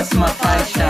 Próxima faixa.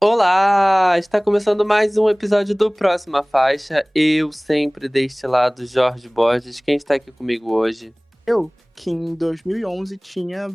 Olá! Está começando mais um episódio do Próxima Faixa. Eu sempre deste lado, Jorge Borges. Quem está aqui comigo hoje? Eu, que em 2011 tinha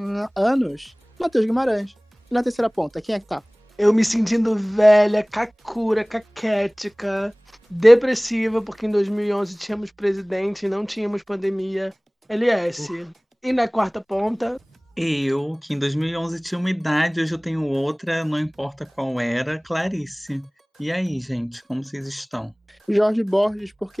anos. Matheus Guimarães. E na terceira ponta, quem é que tá? Eu me sentindo velha, cacura, caquética, depressiva, porque em 2011 tínhamos presidente e não tínhamos pandemia. LS. E na quarta ponta, Eu, que em 2011 tinha uma idade, hoje eu tenho outra, não importa qual era, Clarice. E aí, gente, como vocês estão? Jorge Borges, por que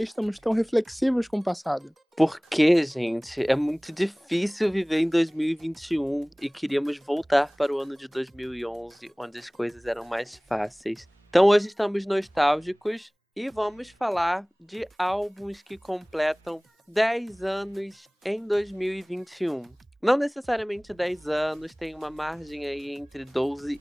estamos tão reflexivos com o passado? Porque, gente, é muito difícil viver em 2021 e queríamos voltar para o ano de 2011, onde as coisas eram mais fáceis. Então hoje estamos nostálgicos e vamos falar de álbuns que completam 10 anos em 2021. Não necessariamente 10 anos, tem uma margem aí entre 12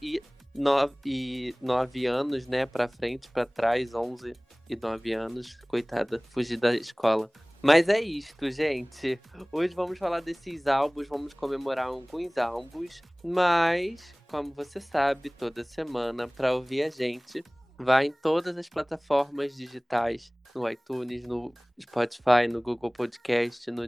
e 9, e 9 anos, né, para frente, para trás, 11 e 9 anos. Coitada, fugi da escola. Mas é isto, gente. Hoje vamos falar desses álbuns, vamos comemorar alguns álbuns, mas, como você sabe, toda semana, para ouvir a gente, vai em todas as plataformas digitais, no iTunes, no Spotify, no Google Podcast, no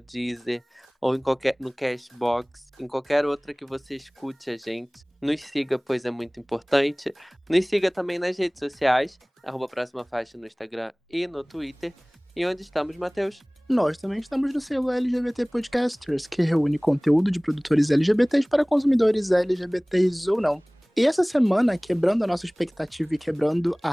Deezer, ou em qualquer, no Cashbox, em qualquer outra que você escute a gente. Nos siga, pois é muito importante. Nos siga também nas redes sociais, arroba próxima faixa no Instagram e no Twitter. E onde estamos, Matheus? Nós também estamos no selo LGBT Podcasters, que reúne conteúdo de produtores LGBTs para consumidores LGBTs ou não. E essa semana, quebrando a nossa expectativa e quebrando a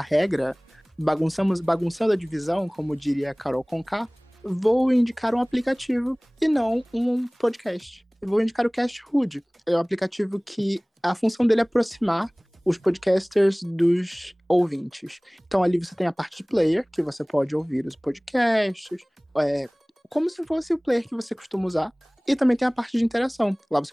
regra, bagunçamos, bagunçando a divisão, como diria Carol Conká, vou indicar um aplicativo e não um podcast. Vou indicar o Cast Hood. É um aplicativo que a função dele é aproximar os podcasters dos ouvintes. Então ali você tem a parte de player, que você pode ouvir os podcasts, é, como se fosse o player que você costuma usar. E também tem a parte de interação. Lá você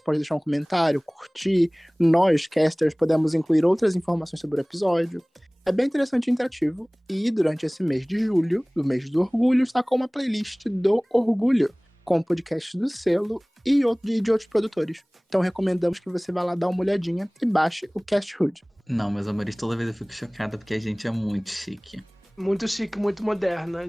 pode deixar um comentário, curtir. Nós, casters, podemos incluir outras informações sobre o episódio. É bem interessante e interativo. E durante esse mês de julho, do mês do orgulho, está com uma playlist do orgulho, com podcasts do selo e de outros produtores. Então recomendamos que você vá lá dar uma olhadinha e baixe o Cast Hood. Não, meus amores, toda vez eu fico chocada porque a gente é muito chique. muito chique, muito moderna.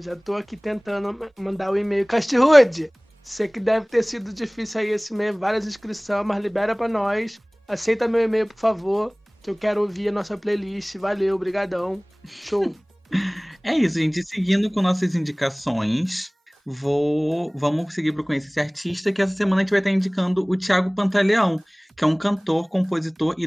Já tô aqui tentando ma- mandar o e-mail. Castirude! Sei que deve ter sido difícil aí esse e-mail, várias inscrições, mas libera pra nós. Aceita meu e-mail, por favor, que eu quero ouvir a nossa playlist. Valeu, brigadão. Show. É isso, gente. Seguindo com nossas indicações, vou vamos seguir para conhecer esse artista que essa semana a gente vai estar indicando o Thiago Pantaleão, que é um cantor, compositor e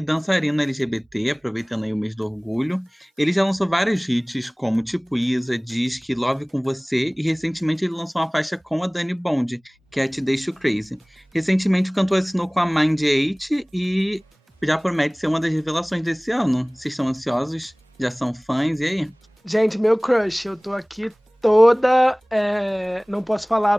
dançarino LGBT, aproveitando aí o mês do orgulho. Ele já lançou vários hits, como Tipo Isa, Disque, Love com Você, e recentemente ele lançou uma faixa com a Dani Bond, que é Te Deixo Crazy. Recentemente o cantor assinou com a Mind 8 e já promete ser uma das revelações desse ano. Vocês estão ansiosos? Já são fãs? E aí? Gente, meu crush, eu tô aqui toda. é, Não posso falar a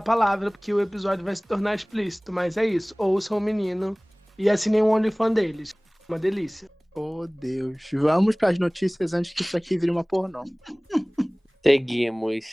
palavra porque o episódio vai se tornar explícito, mas é isso. Ouçam o menino e assinem um OnlyFans deles. Uma delícia. Oh, Deus. Vamos para as notícias antes que isso aqui vire uma pornô. Seguimos.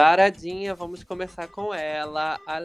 Taradinha, vamos começar com ela. A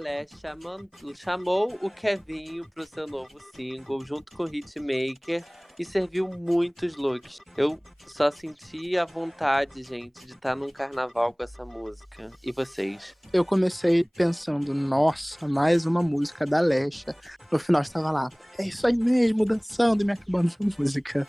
man- chamou o Kevinho pro seu novo single, junto com o Hitmaker, e serviu muitos looks. Eu só senti a vontade, gente, de estar num carnaval com essa música. E vocês? Eu comecei pensando, nossa, mais uma música da Lesha. No final estava lá, é isso aí mesmo, dançando e me acabando a música.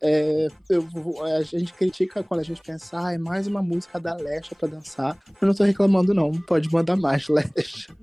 É, eu a gente critica quando a gente pensa, ah, é mais uma música da Lesha pra dançar. Eu não tô reclamando, não. Pode mandar mais, Lesha.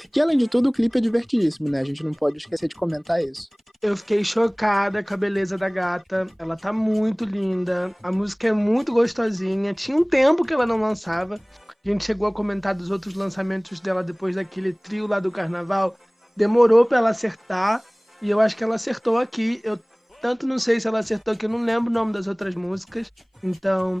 e além de tudo, o clipe é divertidíssimo, né? A gente não pode esquecer de comentar isso. Eu fiquei chocada com a beleza da gata. Ela tá muito linda. A música é muito gostosinha. Tinha um tempo que ela não lançava. A gente chegou a comentar dos outros lançamentos dela depois daquele trio lá do carnaval. Demorou pra ela acertar. E eu acho que ela acertou aqui. Eu tanto não sei se ela acertou que eu não lembro o nome das outras músicas. Então,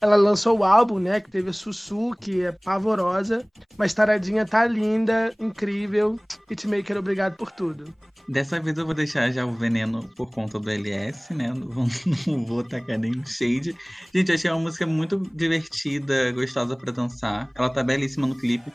ela lançou o álbum, né? Que teve Sussu, que é pavorosa. Mas Taradinha tá linda, incrível. Hitmaker, obrigado por tudo. Dessa vez eu vou deixar já o veneno por conta do LS, né? Não vou, não vou tacar shade. Gente, achei uma música muito divertida, gostosa para dançar. Ela tá belíssima no clipe.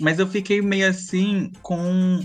Mas eu fiquei meio assim com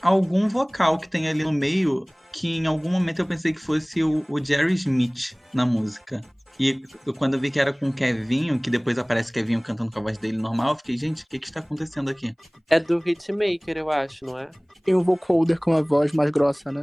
algum vocal que tem ali no meio que em algum momento eu pensei que fosse o, o Jerry Smith na música. E eu, quando eu vi que era com o Kevinho, que depois aparece Kevinho cantando com a voz dele normal, eu fiquei, gente, o que, que está acontecendo aqui? É do Hitmaker, eu acho, não é? Tem um vocoder com a voz mais grossa, né?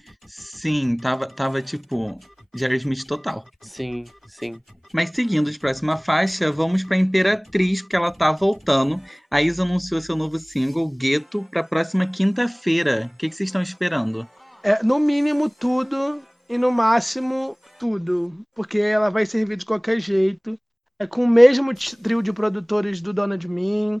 Sim, tava, tava tipo Jerry Smith total. Sim, sim. Mas seguindo de próxima faixa, vamos para Imperatriz, porque ela tá voltando. A Isa anunciou seu novo single, Gueto, para a próxima quinta-feira. O que, que vocês estão esperando? É, no mínimo tudo e no máximo tudo, porque ela vai servir de qualquer jeito. É com o mesmo trio de produtores do Dona de Mim,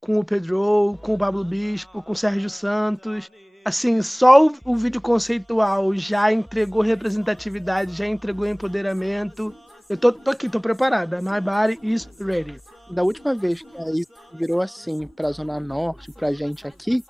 com o Pedro, com o Pablo Bispo, com o Sérgio Santos. Assim, só o, o vídeo conceitual já entregou representatividade, já entregou empoderamento. Eu tô, tô aqui, tô preparada. My body is ready. Da última vez que a Isa virou assim pra Zona Norte, pra gente aqui,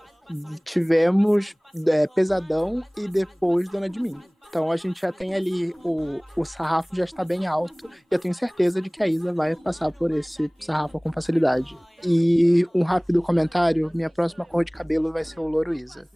tivemos é, Pesadão e depois Dona de Mim. Então a gente já tem ali o, o sarrafo já está bem alto. E eu tenho certeza de que a Isa vai passar por esse sarrafo com facilidade. E um rápido comentário: minha próxima cor de cabelo vai ser o Louro Isa.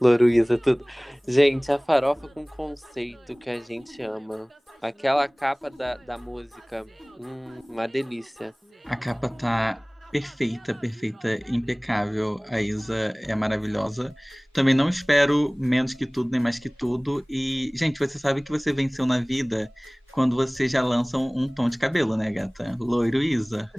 Louro Isa, tudo. Gente, a farofa com conceito que a gente ama. Aquela capa da, da música, hum, uma delícia. A capa tá perfeita, perfeita, impecável. A Isa é maravilhosa. Também não espero menos que tudo, nem mais que tudo. E, gente, você sabe que você venceu na vida quando você já lança um, tom de cabelo, né, gata? Loiro Isa.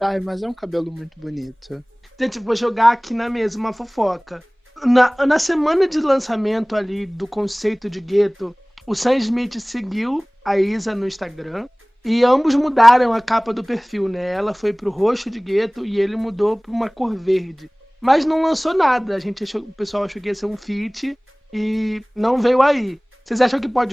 Ai, mas é um cabelo muito bonito. Gente, vou jogar aqui na mesa uma fofoca. Na, na semana de lançamento ali do conceito de gueto, o Sam Smith seguiu a Isa no Instagram e ambos mudaram a capa do perfil, né? Ela foi pro roxo de gueto e ele mudou para uma cor verde. Mas não lançou nada. A gente achou, o pessoal achou que ia ser um feat e não veio aí. Vocês acham que pode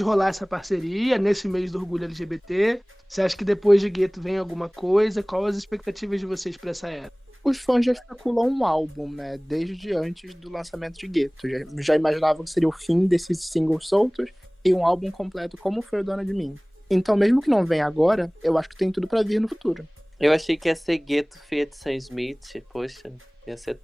rolar essa parceria nesse mês do orgulho LGBT? Você acha que depois de Gueto vem alguma coisa? Quais as expectativas de vocês para essa era? Os fãs já especulam um álbum, né? Desde antes do lançamento de Gueto. Já, já imaginavam que seria o fim desses singles soltos e um álbum completo como foi o Dona de Mim. Então, mesmo que não venha agora, eu acho que tem tudo para vir no futuro. Eu achei que ia ser Gueto feito Sam Smith. Poxa, ia ser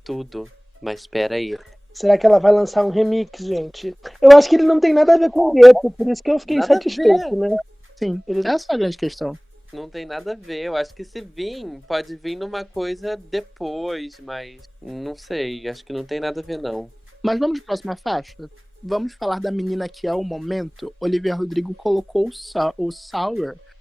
tudo. Mas espera aí. Será que ela vai lançar um remix, gente? Eu acho que ele não tem nada a ver com o Gueto, por isso que eu fiquei nada satisfeito, né? Sim, ele... essa é a grande questão. Não tem nada a ver. Eu acho que se vir, pode vir numa coisa depois, mas não sei. Acho que não tem nada a ver, não. Mas vamos para a próxima faixa? Vamos falar da menina que é o momento. Olivia Rodrigo colocou o Sour,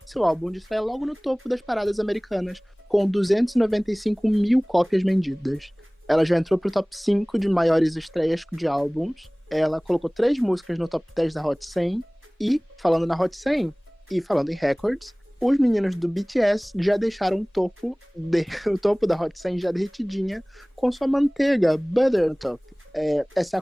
seu álbum de estreia, logo no topo das paradas americanas, com 295 mil cópias vendidas. Ela já entrou pro top 5 de maiores estreias de álbuns. Ela colocou três músicas no top 10 da Hot 100. E, falando na Hot 100 e falando em records, os meninos do BTS já deixaram o topo, de, o topo da Hot 100 já derretidinha com sua manteiga, Butter Top. É, essa é a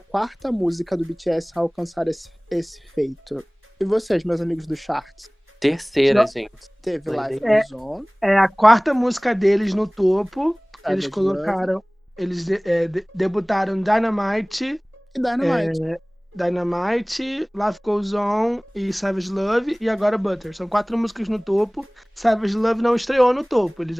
quarta música do BTS a alcançar esse, esse feito. E vocês, meus amigos do charts? Terceira, Não, gente. Teve Live é, On. É a quarta música deles no topo. eles colocaram. Love. Eles é, de, debutaram Dynamite. E Dynamite. É, Dynamite, Life Goes On e Savage Love e agora Butter. São quatro músicas no topo. Savage Love não estreou no topo, eles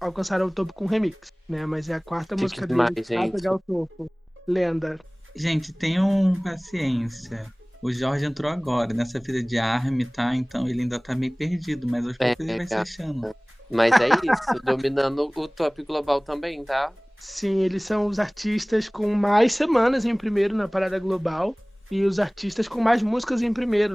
alcançaram o topo com remix, né? Mas é a quarta música deles a pegar o topo. Lenda. Gente, tenham paciência. O Jorge entrou agora nessa vida de arme, tá? Então ele ainda tá meio perdido, mas aos poucos é, ele vai é, se achando. Mas é isso, dominando o top global também, tá? Sim, eles são os artistas com mais semanas em primeiro na parada global e os artistas com mais músicas em primeiro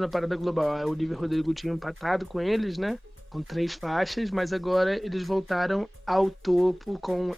na parada global. O Olivia Rodrigo tinha empatado com eles, né? Com três faixas, mas agora eles voltaram ao topo com,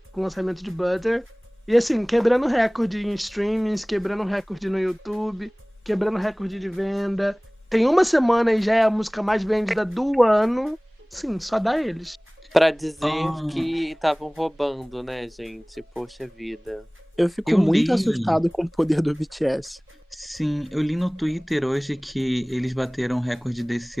com o lançamento de Butter e assim, quebrando recorde em streamings, quebrando recorde no YouTube, quebrando recorde de venda. Tem uma semana e já é a música mais vendida do ano. Sim, só dá eles. Pra dizer oh. que estavam roubando, né, gente? Poxa vida. Eu fico eu muito li. assustado com o poder do BTS. Sim, eu li no Twitter hoje que eles bateram o recorde desse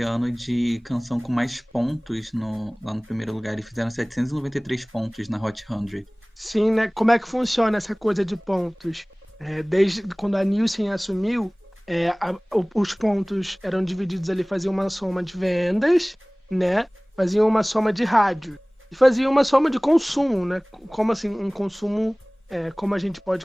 ano de canção com mais pontos no, lá no primeiro lugar. e fizeram 793 pontos na Hot 100. Sim, né? Como é que funciona essa coisa de pontos? É, desde quando a Nielsen assumiu, é, a, os pontos eram divididos ali, faziam uma soma de vendas, né? Faziam uma soma de rádio. E faziam uma soma de consumo, né? Como assim, um consumo é, como a gente pode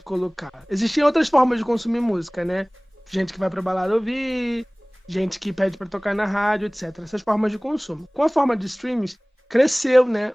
colocar. Existiam outras formas de consumir música, né? Gente que vai pra balada ouvir, gente que pede para tocar na rádio, etc. Essas formas de consumo. Com a forma de streams, cresceu, né?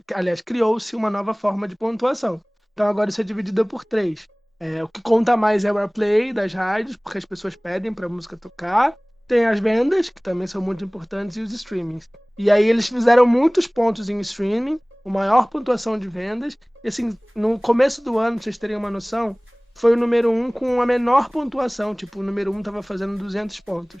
Aliás, criou-se uma nova forma de pontuação. Então agora isso é dividido por três. É, o que conta mais é o airplay das rádios, porque as pessoas pedem para a música tocar. Tem as vendas, que também são muito importantes, e os streamings. E aí eles fizeram muitos pontos em streaming, a maior pontuação de vendas. E assim, no começo do ano, pra vocês terem uma noção, foi o número um com a menor pontuação. Tipo, o número um tava fazendo 200 pontos.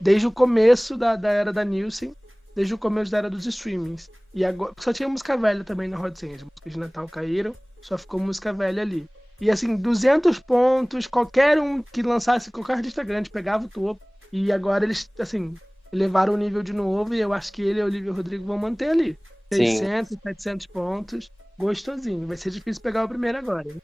Desde o começo da, da era da Nielsen, desde o começo da era dos streamings. E agora, só tinha música velha também na Hot 100. As músicas de Natal caíram, só ficou música velha ali. E assim, 200 pontos, qualquer um que lançasse, qualquer artista grande pegava o topo. E agora eles, assim, levaram o nível de novo e eu acho que ele e o Olivia Rodrigo vão manter ali. 600, Sim. 700 pontos, gostosinho. Vai ser difícil pegar o primeiro agora.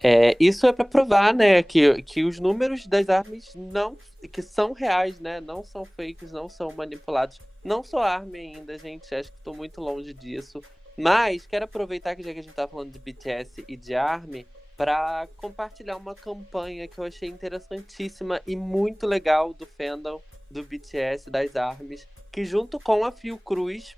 É, isso é para provar, né, que, que os números das armas não, que são reais, né, não são fakes, não são manipulados. Não sou ARMY ainda, gente, acho que estou muito longe disso. Mas quero aproveitar que já que a gente tá falando de BTS e de ARMY, para compartilhar uma campanha que eu achei interessantíssima e muito legal do fandom do BTS, das ARMYs, que junto com a Fiocruz,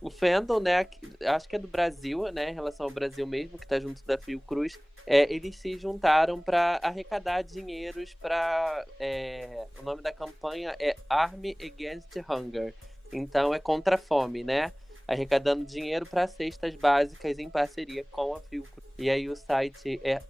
o fandom, né, acho que é do Brasil, né, em relação ao Brasil mesmo, que está junto da Fiocruz, é, eles se juntaram para arrecadar dinheiros para. É, o nome da campanha é Army Against Hunger. Então é contra a fome, né? Arrecadando dinheiro para cestas básicas em parceria com a Fiocruz. E aí o site é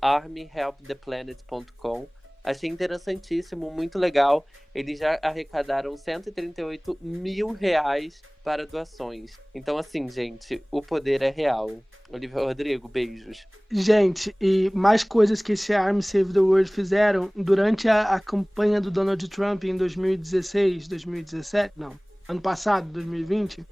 armyhelptheplanet.com. Achei interessantíssimo, muito legal. Eles já arrecadaram 138 mil reais para doações. Então, assim, gente, o poder é real. Olivia Rodrigo, beijos. Gente, e mais coisas que esse Arm Save the World fizeram durante a, a campanha do Donald Trump em 2016, 2017, não, ano passado, 2020,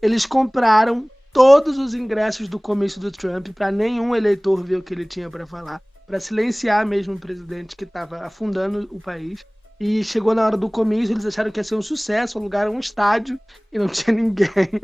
eles compraram todos os ingressos do comício do Trump para nenhum eleitor ver o que ele tinha para falar para silenciar mesmo o presidente que estava afundando o país. E chegou na hora do comício, eles acharam que ia ser um sucesso, alugaram um estádio e não tinha ninguém.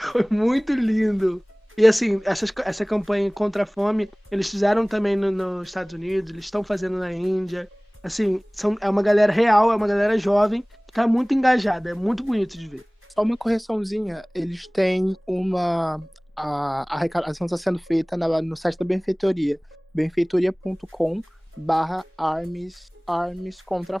Foi muito lindo. E assim, essa, essa campanha contra a fome, eles fizeram também no, nos Estados Unidos, eles estão fazendo na Índia. Assim, são, é uma galera real, é uma galera jovem, tá muito engajada, é muito bonito de ver. Só uma correçãozinha, eles têm uma. A, a arrecadação está sendo feita na, no site da benfeitoria benfeitoria.com barra armes, armes contra a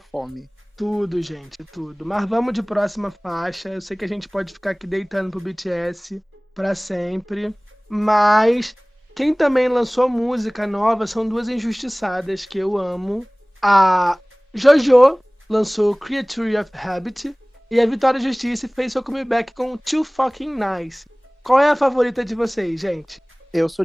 fome. Tudo, gente, tudo. Mas vamos de próxima faixa. Eu sei que a gente pode ficar aqui deitando pro BTS para sempre, mas quem também lançou música nova são duas injustiçadas que eu amo. A Jojo lançou Creature of Habit e a Vitória Justiça fez seu comeback com Too Fucking Nice. Qual é a favorita de vocês, gente? Eu sou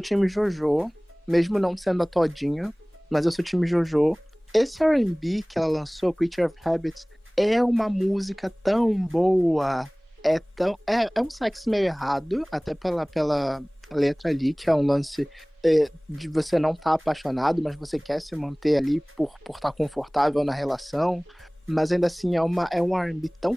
time Jojo, mesmo não sendo a todinha, mas eu sou time Jojo. Esse R&B que ela lançou, Creature of Habits, é uma música tão boa, é tão é, é um sexo meio errado, até pela, pela letra ali, que é um lance é, de você não estar tá apaixonado, mas você quer se manter ali por por estar tá confortável na relação. Mas ainda assim é, uma, é um R&B tão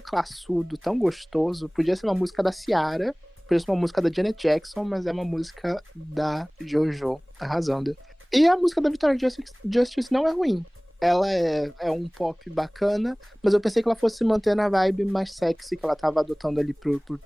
classudo, tão gostoso. Podia ser uma música da Ciara, por uma música da Janet Jackson, mas é uma música da JoJo, arrasando. E a música da Victoria Justice, Justice não é ruim. Ela é, é um pop bacana, mas eu pensei que ela fosse se manter na vibe mais sexy que ela tava adotando ali pro, pro,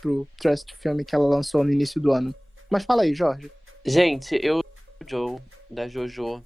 pro Trust filme que ela lançou no início do ano. Mas fala aí, Jorge. Gente, eu Joe, da Jojo,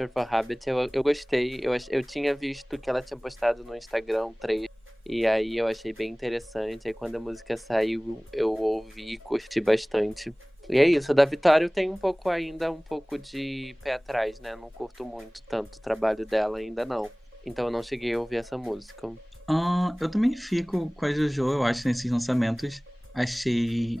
for Habit, eu, eu gostei. Eu, eu tinha visto que ela tinha postado no Instagram trailer e aí eu achei bem interessante. Aí quando a música saiu, eu ouvi e curti bastante. E é isso, da Vitória eu tenho um pouco ainda, um pouco de pé atrás, né? Não curto muito tanto o trabalho dela ainda não. Então eu não cheguei a ouvir essa música. Uh, eu também fico com a Jojo, eu acho, nesses lançamentos. Achei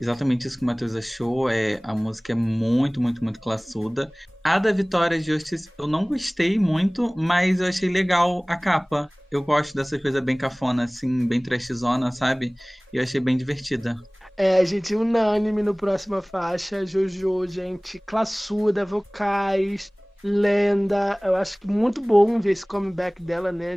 exatamente isso que o Matheus achou. É, a música é muito, muito, muito classuda. A da Vitória Justice eu não gostei muito, mas eu achei legal a capa. Eu gosto dessa coisa bem cafona, assim, bem trashzona, sabe? E eu achei bem divertida. É, gente, unânime no próxima faixa. Jojo, gente, classuda, vocais, lenda. Eu acho que muito bom ver esse comeback dela, né?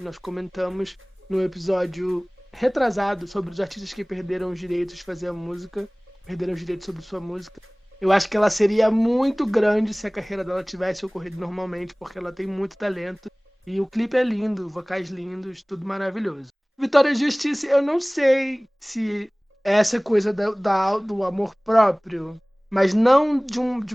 Nós comentamos no episódio retrasado sobre os artistas que perderam os direitos de fazer a música, perderam os direitos sobre sua música. Eu acho que ela seria muito grande se a carreira dela tivesse ocorrido normalmente, porque ela tem muito talento. E o clipe é lindo, vocais lindos, tudo maravilhoso. Vitória Justiça, eu não sei se essa coisa da, da, do amor próprio, mas não de, um, de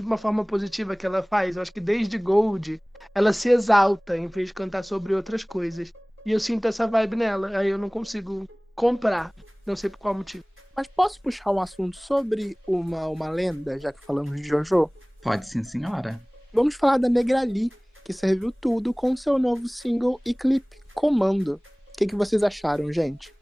uma forma positiva que ela faz. Eu acho que desde Gold ela se exalta em vez de cantar sobre outras coisas. E eu sinto essa vibe nela, aí eu não consigo comprar, não sei por qual motivo. Mas posso puxar um assunto sobre uma, uma lenda, já que falamos de Jojo? Pode sim, senhora. Vamos falar da Negrali, que serviu tudo com seu novo single e clipe, Comando. O que, que vocês acharam, gente?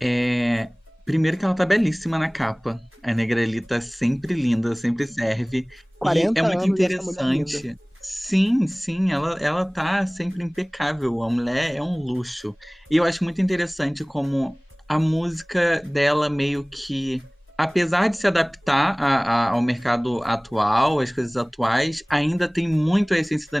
É... Primeiro que ela tá belíssima na capa. A Negrali tá sempre linda, sempre serve. 40 e é muito mulher interessante. Sim, sim, ela, ela tá sempre impecável. A mulher é um luxo. E eu acho muito interessante como a música dela meio que, apesar de se adaptar a- a- ao mercado atual, às coisas atuais, ainda tem muito a essência da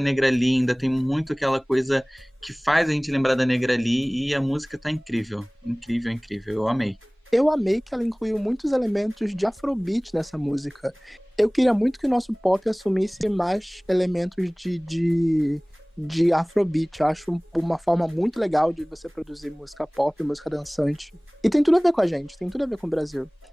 Negrali, ainda tem muito aquela coisa que faz a gente lembrar da Negrali e a música tá incrível. Incrível, incrível. Eu amei. Eu amei que ela incluiu muitos elementos de afrobeat nessa música. Eu queria muito que o nosso pop assumisse mais elementos de, de, de afrobeat. Eu acho um- uma forma muito legal de você produzir música pop, música dançante. E tem tudo a ver com a gente, tem tudo a ver com o Brasil.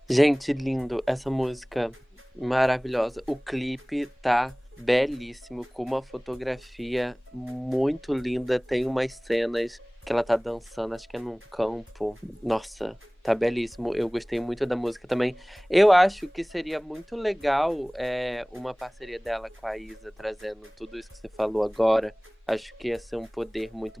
Gente, lindo. Essa música maravilhosa. O clipe tá belíssimo, com uma fotografia muito linda. Tem umas cenas que ela tá dançando, acho que é num campo. Nossa, tá belíssimo. Eu gostei muito da música também. Eu acho que seria muito legal é, uma parceria dela com a Isa, trazendo tudo isso que você falou agora. Acho que ia ser um poder muito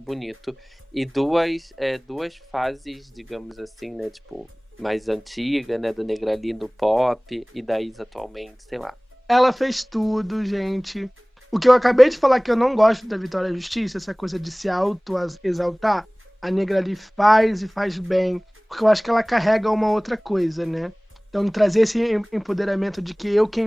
bonito. E duas, é, duas fases, digamos assim, né? Tipo, mais antiga, né? Do Negrali no pop e da Isa atualmente, sei lá. Ela fez tudo, gente. O que eu acabei de falar que eu não gosto da Vitória Justiça, essa coisa de se auto-exaltar, a Negra ali faz e faz bem, porque eu acho que ela carrega uma outra coisa, né? Então, trazer esse em- empoderamento de que eu quem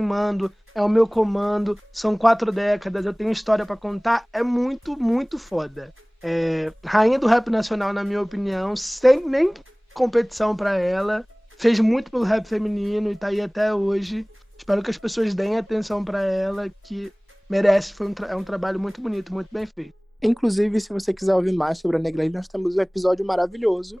mando, é o meu comando, são quatro décadas, eu tenho história pra contar, é muito, muito foda. É, rainha do rap nacional, na minha opinião, sem nem competição pra ela, fez muito pelo rap feminino e tá aí até hoje. Espero que as pessoas deem atenção pra ela, que merece. Foi um é um trabalho muito bonito, muito bem feito. Inclusive, se você quiser ouvir mais sobre a Negra nós temos um episódio maravilhoso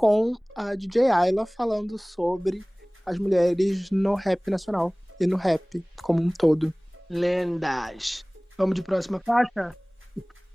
com a DJ Ayla falando sobre as mulheres no rap nacional e no rap como um todo. Lendas. Vamos de próxima faixa?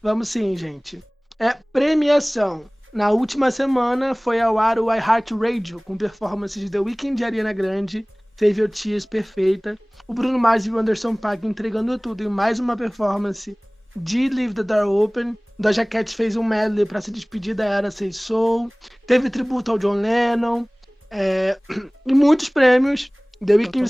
Vamos sim, gente. É premiação. Na última semana foi ao ar o iHeartRadio, com performances de The Weeknd e Ariana Grande, Favourite Tears perfeita, o Bruno Mars e o Anderson Paak entregando tudo em mais uma performance de Leave the Door Open. Doja Cat fez um medley para se despedir da Era Say Soul, teve tributo ao John Lennon, é, e muitos prêmios. The Weeknd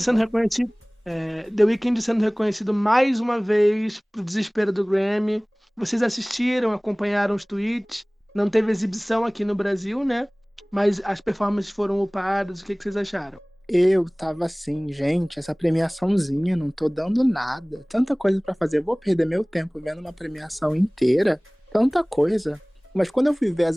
sendo reconhecido é, The Weeknd sendo reconhecido mais uma vez pro desespero do Grammy. Vocês assistiram, acompanharam os tweets. Não teve exibição aqui no Brasil, né? Mas as performances foram upadas. O que, que vocês acharam? Eu tava assim, gente, essa premiaçãozinha, não tô dando nada. Tanta coisa pra fazer. Vou perder meu tempo vendo uma premiação inteira. Tanta coisa. Mas quando eu fui ver as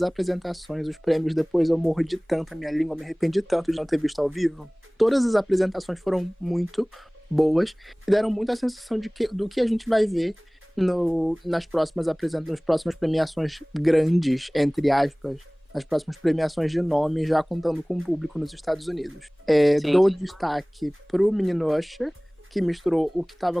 apresentações, os prêmios, depois eu morro de tanto, a minha língua me arrependi tanto de não ter visto ao vivo. Todas as apresentações foram muito boas e deram muita sensação de que, do que a gente vai ver no, nas próximas apresentações, nas próximas premiações grandes, entre aspas, nas próximas premiações de nome, já contando com o público nos Estados Unidos. É, Sim. dou destaque pro menino Usher, que misturou o que estava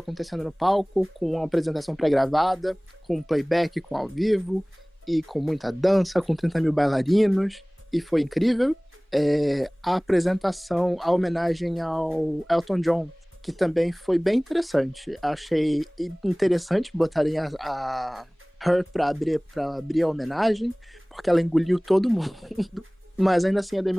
acontecendo no palco com uma apresentação pré-gravada, com playback, com ao vivo, e com muita dança, com 30 mil bailarinos, e foi incrível. É, a apresentação, a homenagem ao Elton John, que também foi bem interessante. Achei interessante botarem a, a Her para abrir, abrir a homenagem, porque ela engoliu todo mundo. Mas ainda assim a Demi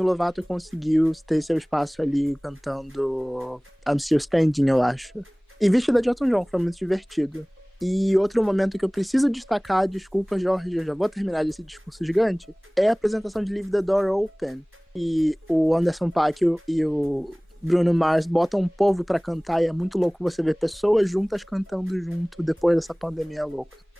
Lovato conseguiu ter seu espaço ali cantando I'm Still Standing, eu acho. E vestida de Elton John, foi muito divertido. E outro momento que eu preciso destacar, desculpa, Jorge, eu já vou terminar esse discurso gigante, é a apresentação de Leave the Door Open. E o Anderson Paak e o Bruno Mars botam um povo para cantar e é muito louco você ver pessoas juntas cantando junto depois dessa pandemia louca.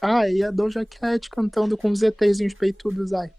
Ah, e a Doja Cat cantando com os ETzinhos peitudos. Ai,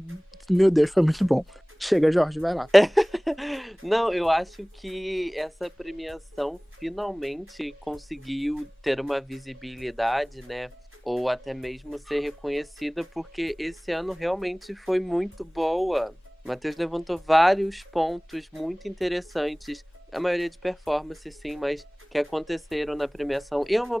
meu Deus, foi muito bom. Chega, Jorge, vai lá. Não, eu acho que essa premiação finalmente conseguiu ter uma visibilidade, né? Ou até mesmo ser reconhecida, porque esse ano realmente foi muito boa. Matheus levantou vários pontos muito interessantes. A maioria de performances, sim, mas que aconteceram na premiação. E é uma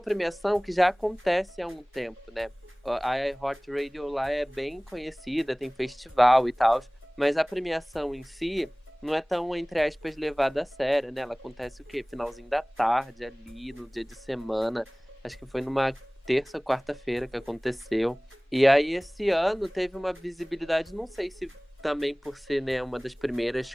premiação que já acontece há um tempo, né? A Hot Radio lá é bem conhecida, tem festival e tal. Mas a premiação em si não é tão, entre aspas, levada a sério, né? Ela acontece o quê? Finalzinho da tarde, ali, no dia de semana. Acho que foi numa terça, quarta-feira que aconteceu. E aí, esse ano teve uma visibilidade, não sei se também por ser né, uma das primeiras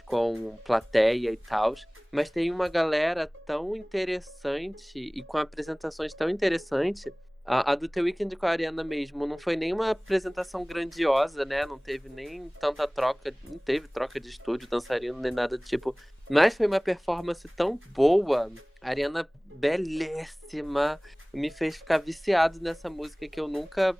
com plateia e tal, mas tem uma galera tão interessante e com apresentações tão interessantes a, a, do The Weeknd com a Ariana mesmo não foi nenhuma apresentação grandiosa, né? Não teve nem tanta troca, não teve troca de estúdio, dançarino, nem nada do tipo. Mas foi uma performance tão boa. A Ariana belíssima. Me fez ficar viciado nessa música que eu nunca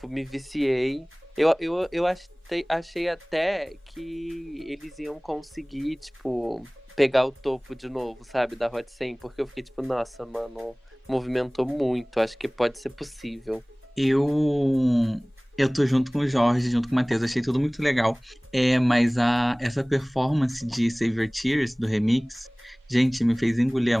me viciei. Eu, eu, eu achei, achei até que eles iam conseguir, tipo, pegar o topo de novo, sabe? Da Hot 100, porque eu fiquei tipo, nossa, mano movimentou muito. Acho que pode ser possível. Eu eu tô junto com o Jorge, junto com o Matheus, achei tudo muito legal. É, mas a, essa performance de Save Your Tears, do remix, gente, me fez engolir a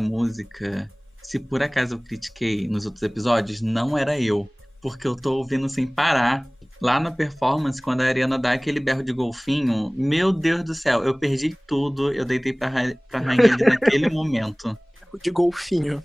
música. Se por acaso eu critiquei nos outros episódios, não era eu. Porque eu tô ouvindo sem parar. Lá na performance, quando a Ariana dá aquele berro de golfinho, meu Deus do céu, eu perdi tudo, eu deitei pra, pra rainha naquele momento. De golfinho.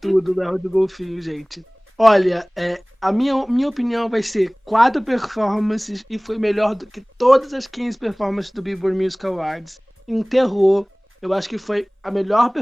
Tudo da do golfinho, gente. Olha, é, a minha, minha opinião vai ser quatro performances e foi melhor do que todas as 15 performances do Billboard Music Awards. Enterrou. Eu acho que foi a melhor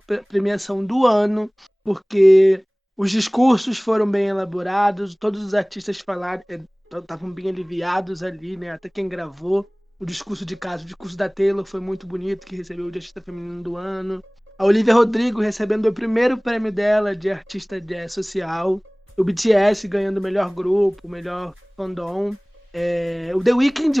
premiação do ano, porque os discursos foram bem elaborados, todos os artistas falaram, estavam é, bem aliviados ali, né? Até quem gravou. O discurso de casa, o discurso da Taylor foi muito bonito, que recebeu o artista feminino do ano a Olivia Rodrigo recebendo o primeiro prêmio dela de artista de, social, o BTS ganhando o melhor grupo, o melhor fandom, é, o The Weeknd,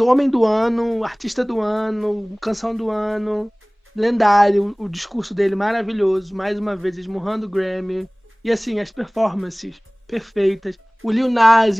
Homem do Ano, Artista do Ano, Canção do Ano, lendário, o, discurso dele maravilhoso, mais uma vez esmurrando o Grammy, e assim, as performances perfeitas, o Lil Nas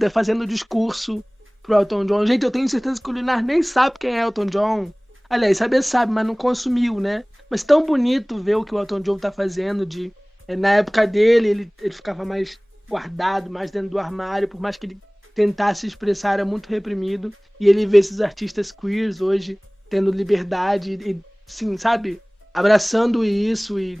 fazendo o discurso pro Elton John. Gente, eu tenho certeza que o Lil Nas nem sabe quem é Elton John. Aliás, saber sabe, mas não consumiu, né? Mas tão bonito ver o que o Elton John tá fazendo de é, na época dele, ele, ele ficava mais guardado, mais dentro do armário, por mais que ele tentasse expressar, era muito reprimido. E ele vê esses artistas queers hoje tendo liberdade e, sim, sabe? Abraçando isso e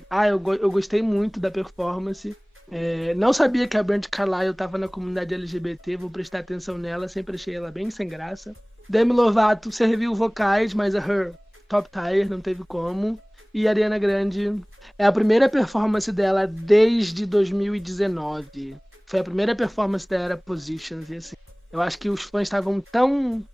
ah, eu, eu gostei muito da performance. É, não sabia que a Brand Carlyle estava na comunidade LGBT, vou prestar atenção nela, sempre achei ela bem sem graça. Demi Lovato serviu vocais, mas a Her top tier, não teve como. E a Ariana Grande é a primeira performance dela desde 2019. Foi a primeira performance da era Positions. E assim, eu acho que os fãs estavam tão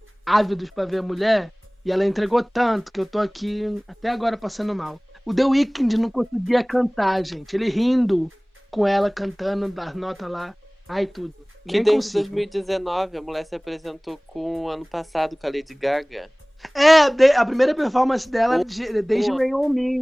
ávidos para ver a mulher e ela entregou tanto que eu tô aqui até agora passando mal. O The Weeknd não conseguia cantar, gente. Ele rindo com ela cantando das notas lá. Ai, tudo. Que Nem desde consigo. 2019 a mulher se apresentou com ano passado com a Lady Gaga. É, a primeira performance dela desde Rain On Me.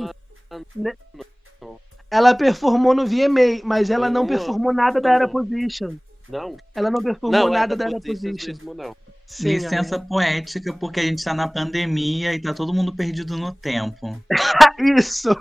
Ela performou no VMA, mas ela não performou nada da Era Position. Não. Ela não performou não, nada da Era Position. Mesmo, não. Sim, Licença é. poética, porque a gente tá na pandemia e tá todo mundo perdido no tempo. Isso!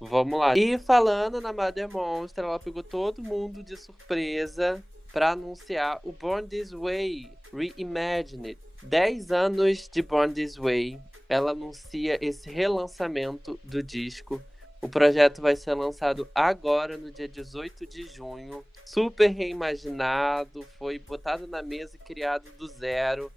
Vamos lá. E falando na Mother Monster, ela pegou todo mundo de surpresa para anunciar o Born This Way Reimagined. 10 anos de Born This Way, ela anuncia esse relançamento do disco. O projeto vai ser lançado agora, no dia 18 de junho. Super reimaginado, foi botado na mesa e criado do zero.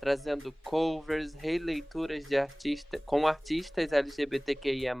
trazendo covers, releituras de artista com artistas LGBTQIA++.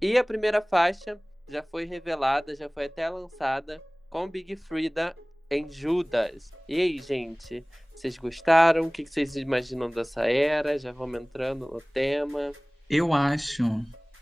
E a primeira faixa já foi revelada, já foi até lançada com Big Frida em Judas. E aí, gente, vocês gostaram? O que vocês imaginam dessa era? Já vamos entrando no tema. Eu acho,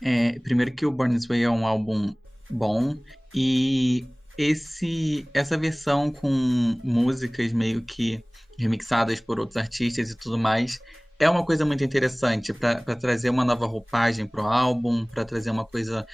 é, primeiro que o Born This Way é um álbum bom e esse essa versão com músicas meio que remixadas por outros artistas e tudo mais é uma coisa muito interessante para trazer uma nova roupagem para o álbum, para trazer uma coisa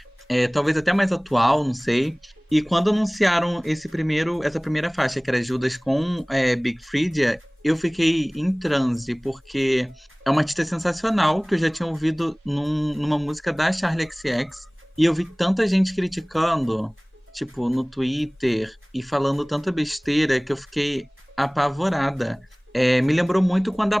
é, talvez até mais atual, não sei. E quando anunciaram esse primeiro, essa primeira faixa, que era Judas com é, Big Freedia, eu fiquei em transe, porque é uma artista sensacional que eu já tinha ouvido num, numa música da Charlie XX. E eu vi tanta gente criticando, tipo, no Twitter e falando tanta besteira que eu fiquei apavorada. É, me lembrou muito quando a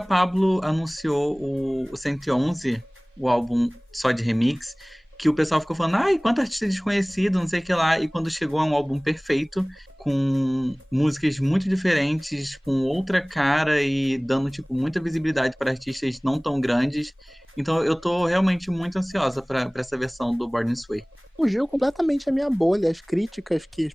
Pablo anunciou o, o 111, o álbum só de remix, que o pessoal ficou falando, ai, quanto artista desconhecido, não sei o que lá, e quando chegou a um álbum perfeito, com músicas muito diferentes, com outra cara e dando, tipo, muita visibilidade para artistas não tão grandes. Então eu tô realmente muito ansiosa para essa versão do Born This Way. Fugiu completamente a minha bolha, as críticas que as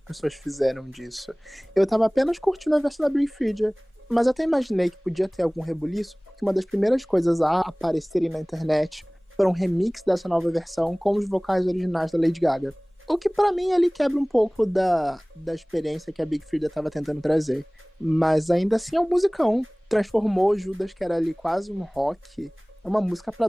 pessoas fizeram disso. Eu tava apenas curtindo a versão da Bring Freedia, mas até imaginei que podia ter algum rebuliço, porque uma das primeiras coisas a aparecerem na internet para um remix dessa nova versão com os vocais originais da Lady Gaga. O que para mim ali quebra um pouco da, da experiência que a Big Frida estava tentando trazer. Mas ainda assim é um musicão. Transformou Judas, que era ali quase um rock, é uma música para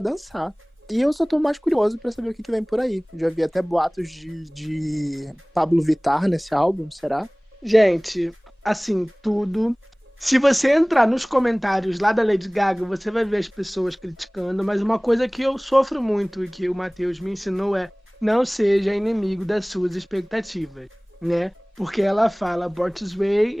dançar. E eu só tô mais curioso para saber o que, que, vem por aí. Já vi até boatos de, de Pablo Vittar nesse álbum, será? Gente, assim, tudo se você entrar nos comentários lá da Lady Gaga, você vai ver as pessoas criticando, mas uma coisa que eu sofro muito e que o Matheus me ensinou é não seja inimigo das suas expectativas, né? Porque ela fala Bort's Way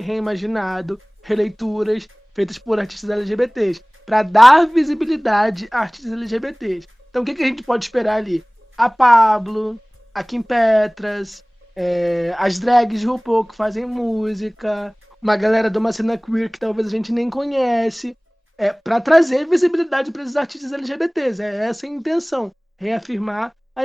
reimaginado, releituras feitas por artistas LGBTs, para dar visibilidade a artistas LGBTs. Então o que, que a gente pode esperar ali? A Pablo, a Kim Petras, é, as drags de RuPaul que fazem música, uma galera de uma cena queer que talvez a gente nem conhece, é, para trazer visibilidade para esses artistas LGBTs. É essa a intenção, reafirmar a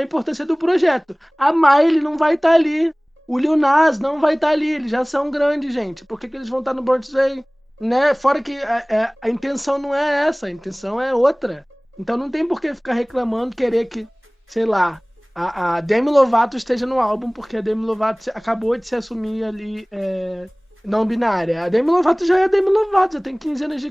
importância do projeto. A Miley não vai estar tá ali, o Lil Nas não vai estar tá ali, eles já são grandes, gente. Por que, que eles vão estar tá no Born Way? Né? Fora que a, a, é, a, intenção não é essa, a intenção é outra. Então não tem por que ficar reclamando, querer que, sei lá, a, a Demi Lovato esteja no álbum, porque a Demi Lovato acabou de se assumir ali é, não binária. A Demi Lovato já é a Demi Lovato, já tem 15 anos de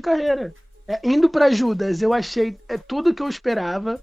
carreira. É, indo para Judas, eu achei é tudo que eu esperava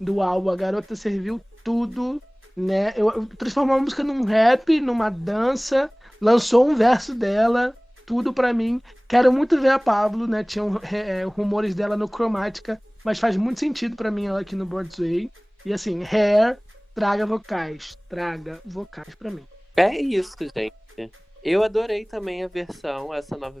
do álbum. A garota serviu tudo, né? Eu, eu transformou a música num rap, numa dança, lançou um verso dela, tudo para mim. Quero muito ver a Pablo, né? Tinham é, rumores dela no Cromática, mas faz muito sentido para mim ela aqui no Broadway. E assim, Hair, traga vocais, traga vocais para mim. É isso, gente. Eu adorei também a versão, essa nova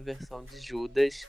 versão de Judas.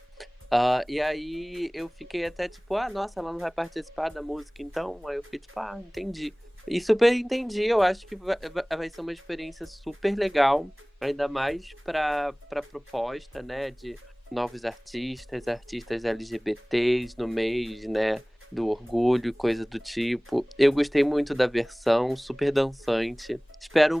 Uh, e aí eu fiquei até tipo, ah, nossa, ela não vai participar da música, então. Aí eu fiquei tipo, ah, entendi. E super entendi, eu acho que vai, vai ser uma experiência super legal, ainda mais para pra proposta, né, de novos artistas, artistas LGBTs no mês, né, do orgulho e coisa do tipo. Eu gostei muito da versão, super dançante. Espero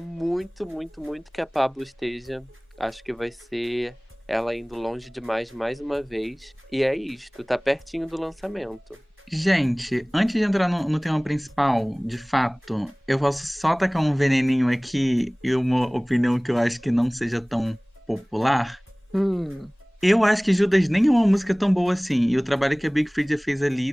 muito, muito, muito que a Pablo esteja. Acho que vai ser ela indo longe demais mais uma vez. E é isto, tá pertinho do lançamento. Gente, antes de entrar no, no, tema principal, de fato, eu posso só tacar um veneninho aqui e uma opinião que eu acho que não seja tão popular. Hum. Eu acho que Judas nem é uma música tão boa assim. E o trabalho que a Big Freedia fez ali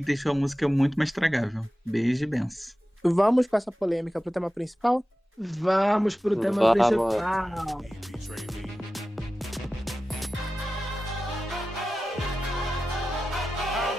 deixou a música muito mais tragável. Beijo e benção. Vamos com essa polêmica pro tema principal? Vamos pro tema Vamos. principal.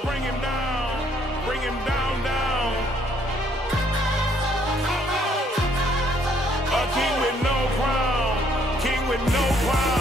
Bring him down, bring him down, down. A king with no crown,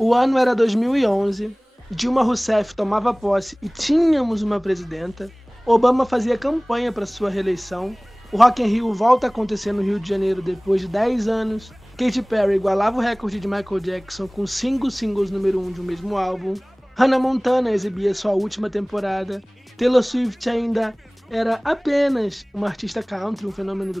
O ano era 2011, Dilma Rousseff tomava posse e tínhamos uma presidenta. Obama fazia campanha para sua reeleição. O Rock in Rio volta a acontecer no Rio de Janeiro depois de 10 anos. Katy Perry igualava o recorde de Michael Jackson com cinco singles número 1 um de um mesmo álbum. Hannah Montana exibia sua última temporada. Taylor Swift ainda era apenas uma artista country, um fenômeno do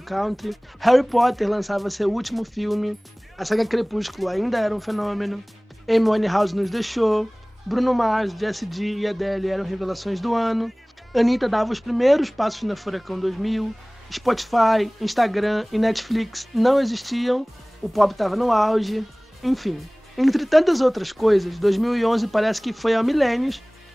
country. Harry Potter lançava seu último filme. A saga Crepúsculo ainda era um fenômeno. Amy House nos deixou, Bruno Mars, Jessie J e Adele eram revelações do ano, Anitta dava os primeiros passos na Furacão 2000, Spotify, Instagram e Netflix não existiam, o pop estava no auge, enfim. Entre tantas outras coisas, 2011 parece que foi há milênios,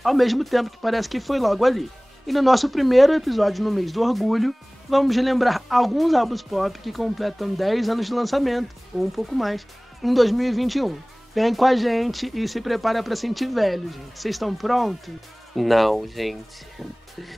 ao mesmo tempo que parece que foi logo ali. E no nosso primeiro episódio no mês do orgulho, vamos relembrar alguns álbuns pop que completam 10 anos de lançamento, ou um pouco mais, em 2021. Vem com a gente e se prepara para sentir velho, gente. Vocês estão prontos? Não, gente.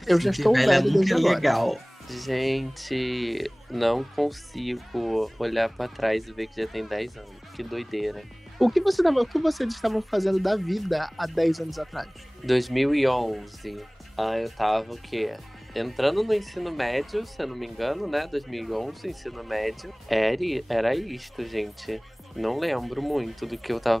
Eu já estou velho é velho desde muito agora. legal. Gente, não consigo olhar pra trás e ver que já tem 10 anos. Que doideira. O que, você o que vocês estavam fazendo da vida há 10 anos atrás? 2011. Ah, eu tava o quê? Entrando no ensino médio, se eu não me engano, né? 2011, ensino médio. Era, era isto, gente. Não lembro muito do que eu tava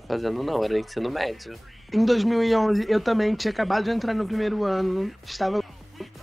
fazendo, não. Era ensino médio. Em 2011, eu também tinha acabado de entrar no primeiro ano, estava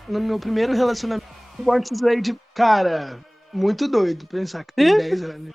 no meu primeiro relacionamento. To Slade, cara, muito doido pensar que tem 10 anos.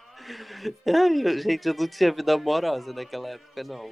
Ai, gente, eu não tinha vida amorosa naquela época, não.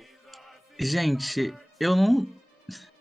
Gente, eu não.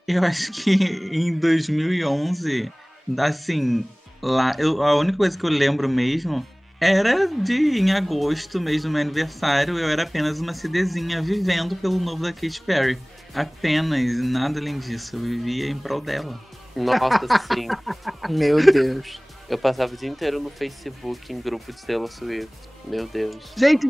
Eu acho que em 2011, assim, lá, eu, a única coisa que eu lembro mesmo era de em agosto, mês do meu aniversário, eu era apenas uma CDzinha vivendo pelo novo da Katy Perry. Apenas, nada além disso. Eu vivia em prol dela. Nossa, sim. Meu Deus. Eu passava o dia inteiro no Facebook em grupo de Taylor Swift. Meu Deus. Gente, em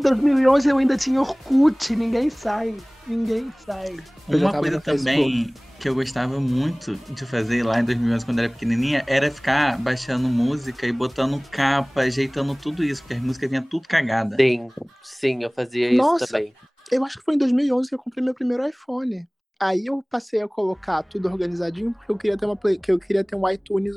2011 eu ainda tinha Orkut, ninguém sai, ninguém sai. Uma coisa também que eu gostava muito de fazer lá em 2011, quando eu era pequenininha, era ficar baixando música e botando capa, ajeitando tudo isso, porque as músicas vinha tudo cagada. Sim, sim, eu fazia isso Nossa. também. Eu acho que foi em 2011 que eu comprei meu primeiro iPhone. Aí eu passei a colocar tudo organizadinho porque eu queria ter uma play, que eu queria ter um iTunes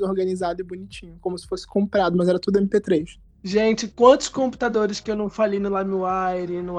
organizado e bonitinho, como se fosse comprado, mas era tudo MP3. Gente, quantos computadores que eu não falei no LimeWire, no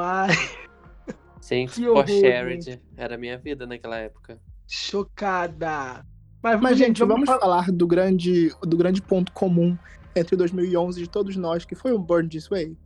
Gente, Que horror, Shared era a minha vida naquela época. Chocada. Mas, Mas gente, vamos falar. falar do grande do grande ponto comum entre 2011 de todos nós, que foi o Born This Way.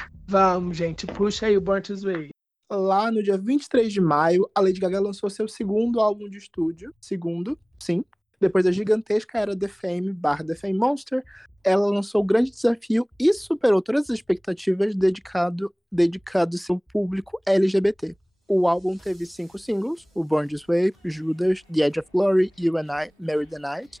Vamos, gente, puxa aí o Born This Way. Lá no dia 23 de maio, a Lady Gaga lançou seu segundo álbum de estúdio. Segundo, sim. Depois da gigantesca era The Fame barra The Fame Monster, ela lançou o grande desafio e superou todas as expectativas dedicado, dedicado ao seu público LGBT. O álbum teve cinco singles, o Born This Way, Judas, The Edge of Glory, You and I, Marry the Night,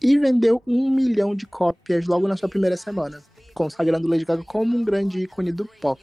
e vendeu um milhão de cópias logo na sua primeira semana, consagrando Lady Gaga como um grande ícone do pop.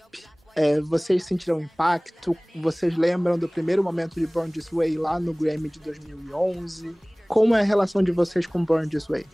É, vocês sentiram impacto? Vocês lembram do primeiro momento de Born This Way lá no Grammy de 2011? Como é a relação de vocês com Born This Way?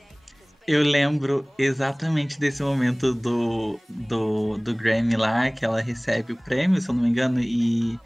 Eu lembro exatamente desse momento do, do, do Grammy lá, que ela recebe o prêmio, se eu não me engano, e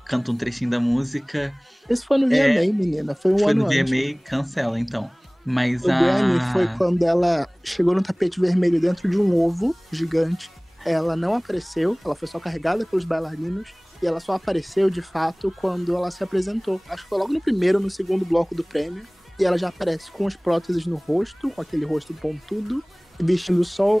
canta um trechinho da música. Esse foi no VMA, É, menina. Foi um Foi ano no antes. VMA, cancela então. Mas O a... Grammy foi quando ela chegou no tapete vermelho dentro de um ovo gigante. Ela não apareceu, ela foi só carregada pelos bailarinos. E ela só apareceu de fato quando ela se apresentou. Acho que foi logo no primeiro, no segundo bloco do prêmio. E ela já aparece com as próteses no rosto, com aquele rosto pontudo, vestindo só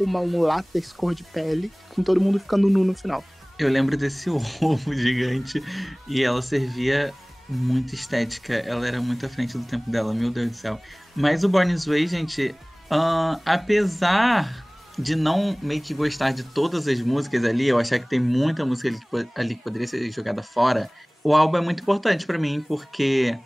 uma, um látex cor de pele, com todo mundo ficando nu no final. Eu lembro desse ovo gigante e ela servia muita estética. Ela era muito à frente do tempo dela, meu Deus do céu. Mas o Born This Way, gente, ah, apesar de não meio que gostar de todas as músicas ali, eu achar que tem muita música ali ali que poderia ser jogada fora, o álbum é muito importante pra mim porque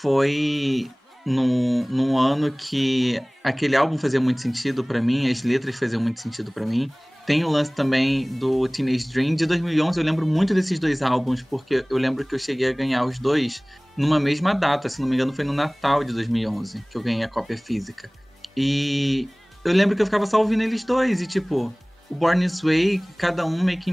foi num, num ano que aquele álbum fazia muito sentido pra mim, as letras faziam muito sentido pra mim. Tem o lance também do Teenage Dream de 2011. Eu lembro muito desses dois álbuns, porque eu lembro que eu cheguei a ganhar os dois numa mesma data. Se não me engano, foi no Natal de 2011 que eu ganhei a cópia física. E eu lembro que eu ficava só ouvindo eles dois. E tipo, o Born This Way, cada um meio que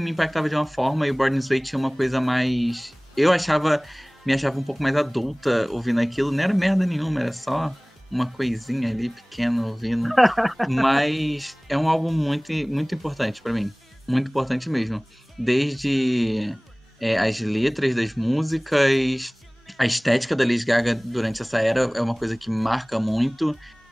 me impactava de uma forma. E o Born This Way tinha uma coisa mais. Eu achava me achava um pouco mais adulta ouvindo aquilo. Não era merda nenhuma, era só uma coisinha ali pequena ouvindo. Mas é um álbum muito, muito importante para mim. Muito importante mesmo. Desde é, as letras das músicas, a estética da Lady Gaga durante essa era é uma coisa que marca muito.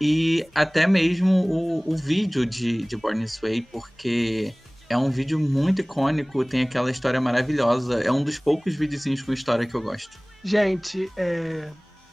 E até mesmo o, o vídeo de, de Born This Way, porque é um vídeo muito icônico, tem aquela história maravilhosa. É um dos poucos videozinhos com história que eu gosto. Gente, é,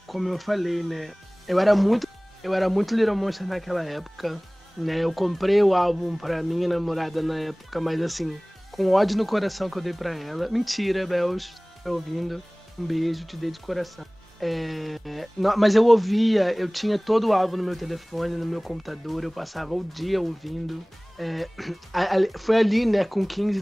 como eu falei, né? Eu era muito, eu era muito Little Monster naquela época, né? Eu comprei o álbum pra minha namorada na época, mas assim, com ódio no coração que eu dei pra ela. Mentira, Belos, tá ouvindo. Um beijo, te dei de coração. É, não, mas eu ouvia, eu tinha todo o álbum no meu telefone, no meu computador, eu passava o dia ouvindo. É, a, a, foi ali, né, com 15,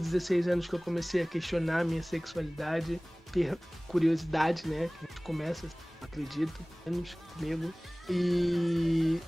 16 anos que eu comecei a questionar a minha sexualidade, ter curiosidade, né, que a gente começa, acredito, menos comigo. E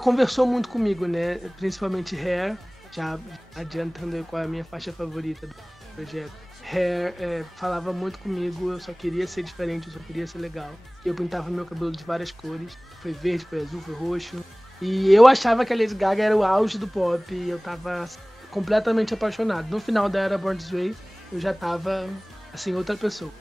conversou muito comigo, né, principalmente Hair, já adiantando qual é a minha faixa favorita do projeto. Hair é, falava muito comigo, eu só queria ser diferente, eu só queria ser legal. Eu pintava meu cabelo de várias cores, foi verde, foi azul, foi roxo. E eu achava que a Lady Gaga era o auge do pop eu tava completamente apaixonado. No final da era Born This Way, eu já tava, assim, outra pessoa.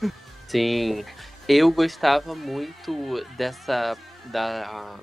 Sim, eu gostava muito dessa, da,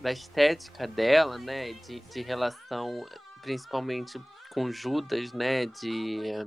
da estética dela, né, de, de relação principalmente com Judas, né, de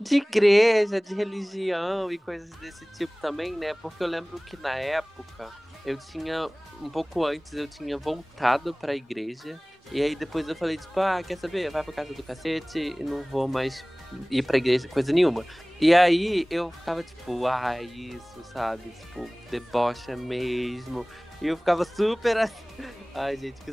de igreja, de religião e coisas desse tipo também, né? Porque eu lembro que na época eu tinha um pouco antes eu tinha voltado para a igreja e aí depois eu falei tipo, ah, quer saber? Vai para casa do cacete e não vou mais ir pra igreja coisa nenhuma. E aí eu ficava tipo, ah, isso, sabe? Tipo, debocha mesmo. E eu ficava super assim. Ai, gente, que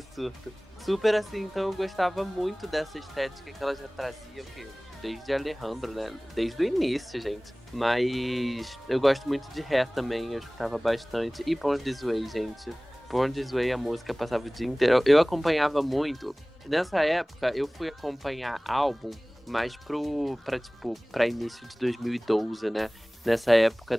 surto. Super assim, então eu gostava muito dessa estética que ela já trazia, porque desde Alejandro, né? Desde o início, gente. Mas eu gosto muito de Hair também, eu escutava bastante. E Born This Way, gente. Born This Way, a música passava o dia inteiro. Eu acompanhava muito. Nessa época, eu fui acompanhar álbum mais pro, pra, tipo, pra início de 2012, né? Nessa época,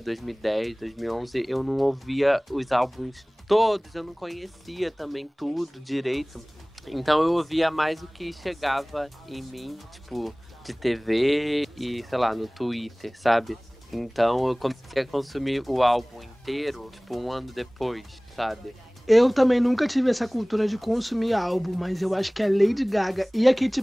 2010, 2011, eu não ouvia os álbuns todos, eu não conhecia também tudo direito. Então eu ouvia mais o que chegava em mim, tipo, de TV e, sei lá, no Twitter, sabe? Então eu comecei a consumir o álbum inteiro, tipo, um ano depois, sabe? Eu também nunca tive essa cultura de consumir álbum, mas eu acho que a Lady Gaga e a Katy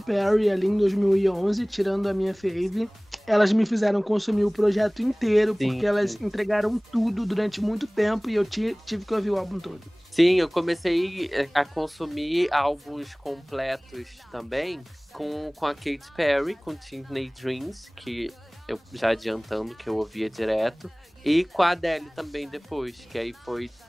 Perry ali em 2011, tirando a minha fave, elas me fizeram consumir o projeto inteiro, sim, porque elas sim. entregaram tudo durante muito tempo e eu tive que ouvir o álbum todo. Sim, eu comecei eh, a consumir álbuns completos também com, com a Katy Perry, com Teenage Dreams, que eu já adiantando que eu ouvia direto. E com a Adele também depois, que aí foi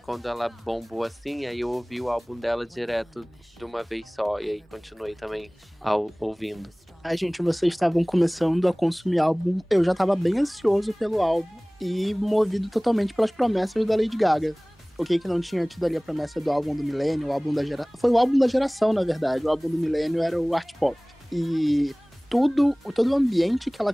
quando ela bombou assim, aí eu ouvi o álbum dela direto de uma vez só, e aí continuei também ao, ouvindo. A gente, vocês estavam começando a consumir álbum, eu já estava bem ansioso pelo álbum e movido totalmente pelas promessas da Lady Gaga o que que não tinha tido ali a promessa do álbum do milênio, o álbum da geração. Foi o álbum da geração, na verdade. O álbum do milênio era o art pop. E tudo, todo o ambiente que ela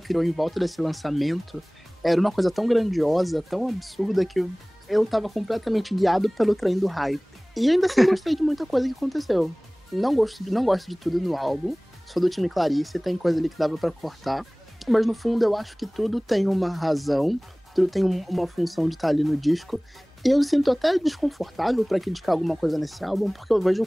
criou em volta desse lançamento era uma coisa tão grandiosa, tão absurda que eu, eu tava completamente guiado pelo trem do hype. E ainda assim gostei de muita coisa que aconteceu. Não gosto, de, não gosto de tudo no álbum. Sou do time Clarice, tem coisa ali que dava para cortar. Mas no fundo eu acho que tudo tem uma razão, tudo tem uma função de estar tá ali no disco. E eu sinto até desconfortável para criticar alguma coisa nesse álbum, porque eu vejo o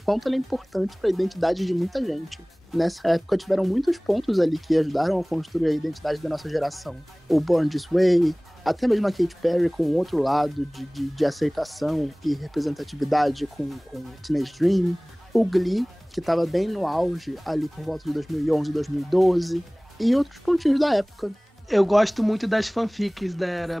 quanto ele é importante para a identidade de muita gente. Nessa época tiveram muitos pontos ali que ajudaram a construir a identidade da nossa geração. O Born This Way, até mesmo a Katy Perry com outro lado de, de, de aceitação e representatividade com, com Teenage Dream. O Glee, que estava bem no auge ali por volta de 2011, 2012. E outros pontinhos da época. Eu gosto muito das fanfics da era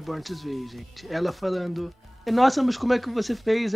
Born This Way, gente. Ela falando nossa, mas como é que você fez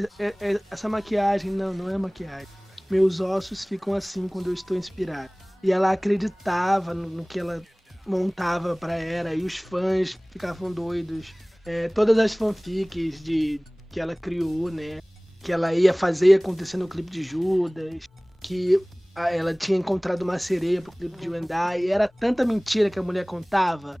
essa maquiagem? Não, não é maquiagem. Meus ossos ficam assim quando eu estou inspirado. E ela acreditava no, que ela montava para era e os fãs ficavam doidos. É, todas as fanfics de que ela criou, né? Que ela ia fazer acontecer no clipe de Judas, que ela tinha encontrado uma sereia pro clipe de Wendai, e era tanta mentira que a mulher contava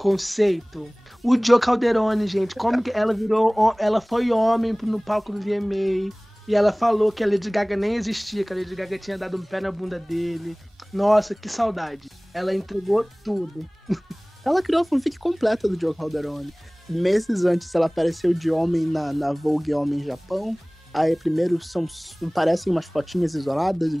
conceito. O Joe Calderone, gente, como que ela virou. Ela foi homem no palco do VMA. E ela falou que a Lady Gaga nem existia, que a Lady Gaga tinha dado um pé na bunda dele. Nossa, que saudade. Ela entregou tudo. Ela criou a fanfic completa do Joe Calderone. Meses antes ela apareceu de homem na, na Vogue Homem Japão. Aí primeiro são parecem umas fotinhas isoladas do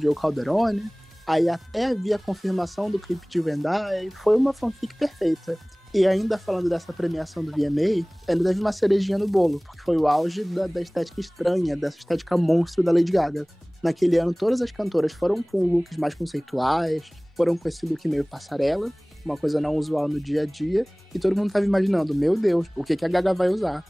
Joe Calderone. Aí até havia a confirmação do clipe de Vendai. Foi uma fanfic perfeita. E ainda falando dessa premiação do VMA, ele teve uma cerejinha no bolo, porque foi o auge da, da, estética estranha, dessa estética monstro da Lady Gaga. Naquele ano, todas as cantoras foram com looks mais conceituais, foram com esse look meio passarela, uma coisa não usual no dia a dia, e todo mundo tava imaginando, meu Deus, o que, que a Gaga vai usar?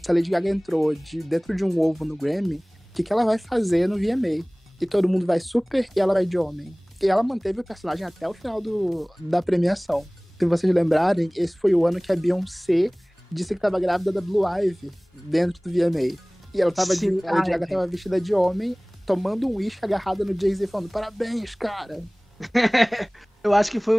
Se a Lady Gaga entrou de dentro de um ovo no Grammy, o que, que ela vai fazer no VMA? E todo mundo vai super e ela vai de homem. E ela manteve o personagem até o final do, da premiação. Se vocês lembrarem, esse foi o ano que a Beyoncé disse que estava grávida da Blue Ivy dentro do VMA. E ela tava Sim, de, a Lady Gaga tava vestida de homem, tomando um uísque agarrada no Jay-Z falando: parabéns, cara. eu acho que foi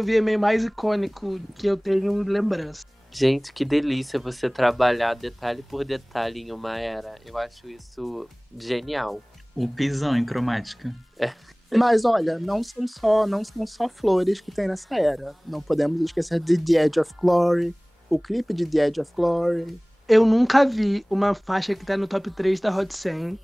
o VMA mais icônico que eu tenho lembrança. Gente, que delícia você trabalhar detalhe por detalhe em uma era. Eu acho isso genial. O pisão em cromática. É. Mas olha, não são só, não são só flores que tem nessa era. Não podemos esquecer de The Edge of Glory, o clipe de The Edge of Glory. Eu nunca vi uma faixa que tá no top 3 da Hot 100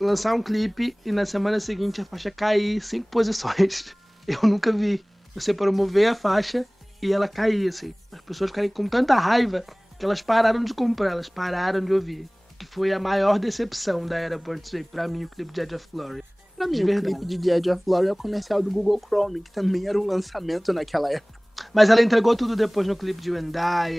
lançar um clipe e na semana seguinte a faixa cair cinco posições. Eu nunca vi. Você promover a faixa e ela cair, assim. As pessoas ficarem com tanta raiva que elas pararam de comprar, elas pararam de ouvir. Que foi a maior decepção da era Birthday pra mim, o clipe de Edge of Glory. Pra mim, o clipe de The Edge of Glory é o comercial do Google Chrome, que também era um lançamento naquela época. Mas ela entregou tudo depois no clipe de Wendai,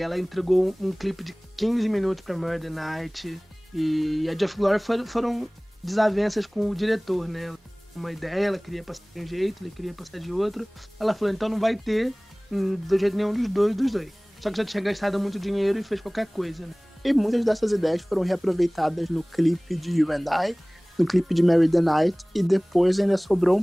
ela entregou um, um clipe de 15 minutos pra Murder Night. E Edge of Glory foram, foram desavenças com o diretor, né? Uma ideia, ela queria passar de um jeito, ele queria passar de outro. Ela falou, então não vai ter hum, do jeito nenhum dos dois, dos dois. Só que já tinha gastado muito dinheiro e fez qualquer coisa, né? E muitas dessas ideias foram reaproveitadas no clipe de You and I, no clipe de Mary the Night, e depois ainda sobrou um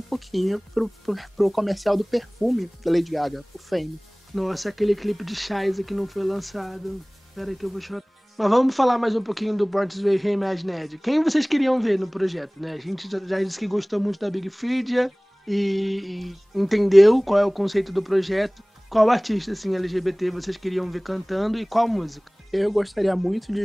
pouquinho pro, pro, pro comercial do perfume da Lady Gaga, o Fame. Nossa, aquele clipe de Shiza que não foi lançado. Espera que eu vou chorar. Mas vamos falar mais um pouquinho do Born This Way Reimagined. Quem vocês queriam ver no projeto, né? A gente já disse que gostou muito da Big Freedia e, e entendeu qual é o conceito do projeto. Qual artista, assim, LGBT vocês queriam ver cantando e qual música? Eu gostaria muito de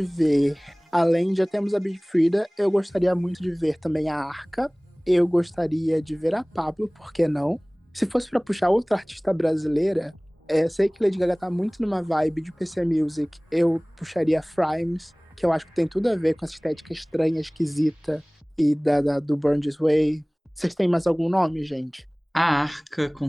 ver, além de já temos a Big Frida, eu gostaria muito de ver também a Arca. Eu gostaria de ver a Pablo, por que não? Se fosse para puxar outra artista brasileira, é, sei que Lady Gaga tá muito numa vibe de PC Music. Eu puxaria Frames, que eu acho que tem tudo a ver com essa estética estranha, esquisita e da, da do Burn This Way. Vocês têm mais algum nome, gente? A Arca, com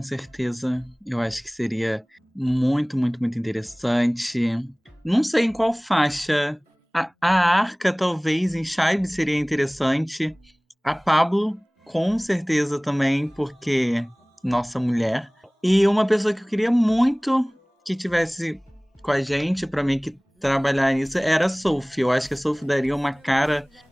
certeza. Eu acho que seria muito, muito, muito interessante. Não sei em qual faixa. A, a Arca, talvez, em Shibe seria interessante. A Pablo, com certeza também, porque nossa mulher. E uma pessoa que eu queria muito que tivesse com a gente, para mim, que trabalhar nisso, era a Sophie. Eu acho que a Sophie daria uma cara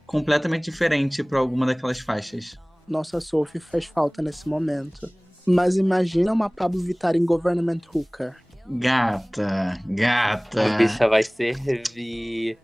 completamente diferente para alguma daquelas faixas. Nossa, Sophie faz falta nesse momento. Mas imagina uma Pablo Vittar em Government Hooker. Gata, gata. A bicha vai servir.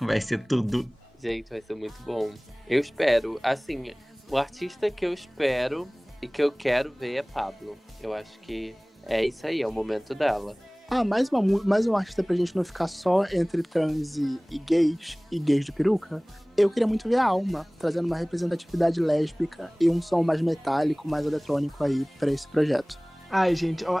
Vai ser tudo. Gente, vai ser muito bom. Eu espero. Assim, o artista que eu espero e que eu quero ver é Pablo. Eu acho que é isso aí, é o momento dela. Ah, mais, uma, mais um artista pra gente não ficar só entre trans e, e gays, e gays de peruca. Eu queria muito ver a Alma, trazendo uma representatividade lésbica e um som mais metálico, mais eletrônico aí para esse projeto. Ai, gente, ó,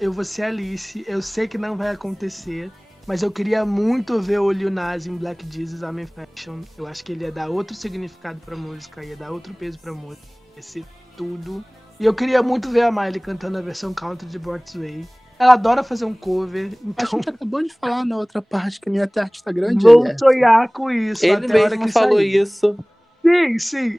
eu vou ser Alice. Eu sei que não vai acontecer. Mas eu queria muito ver o Lil Nas em Black Jesus I'm Fashion. Eu acho que ele ia dar outro significado pra música, ia dar outro peso pra música. Ia ser tudo. E eu queria muito ver a Miley cantando a versão country de Bort's Way. Ela adora fazer um cover. Então... A gente acabou de falar na outra parte que minha arte tá grande. Vou é. sonhar com isso. Ele até mesmo que falou sair. isso. Sim, sim.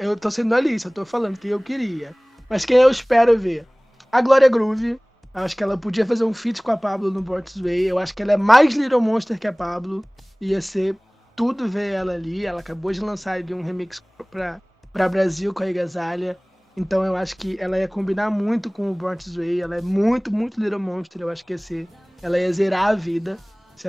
Eu tô sendo Alice, eu tô falando que eu queria. Mas quem eu espero ver? A Glória Groove. Acho que ela podia fazer um feat com a Pablo no Bort's Way. Eu acho que ela é mais Little Monster que a Pablo. Ia ser tudo ver ela ali. Ela acabou de lançar ali um remix pra, pra Brasil com a Igasalha. Então eu acho que ela ia combinar muito com o Bort's Way. Ela é muito, muito Little Monster. Eu acho que ia ser. Ela ia zerar a vida. se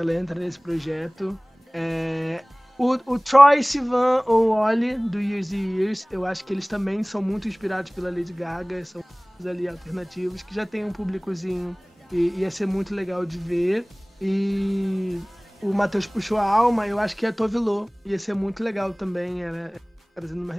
ela entra nesse projeto. É, o, o Troy Sivan ou Oli do Years and Years, eu acho que eles também são muito inspirados pela Lady Gaga, são ali alternativos que já tem um públicozinho e ia ser muito legal de ver. E o Matheus puxou a alma, eu acho que a Tovilô ia ser muito legal também, era trazendo uma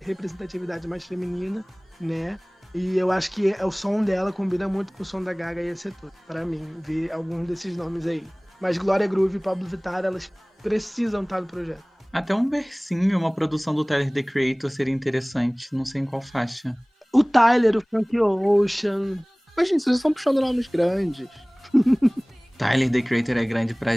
representatividade mais feminina, né? E eu acho que o som dela combina muito com o som da Gaga e ser tudo, para mim, ver alguns desses nomes aí. Mas Glória Groove e Pablo Vittar, elas precisam estar no projeto. Até um versinho, uma produção do Tyler The Creator seria interessante, não sei em qual faixa. O Tyler, o Frank Ocean. Mas, gente, vocês estão puxando nomes grandes. Tyler The Creator é grande pra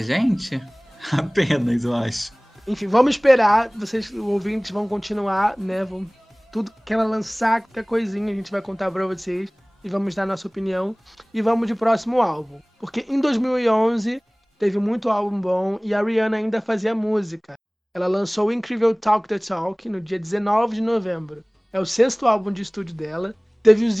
gente? Apenas, eu acho. Enfim, vamos esperar. Vocês, ouvintes, vão continuar, né? Vão, tudo que ela lançar, qualquer coisinha, a gente vai contar pra vocês. E vamos dar nossa opinião. E vamos de próximo álbum. Porque em 2011 teve muito álbum bom e a Rihanna ainda fazia música. Ela lançou o incrível Talk the Talk no dia 19 de novembro. É o sexto álbum de estúdio dela. Teve os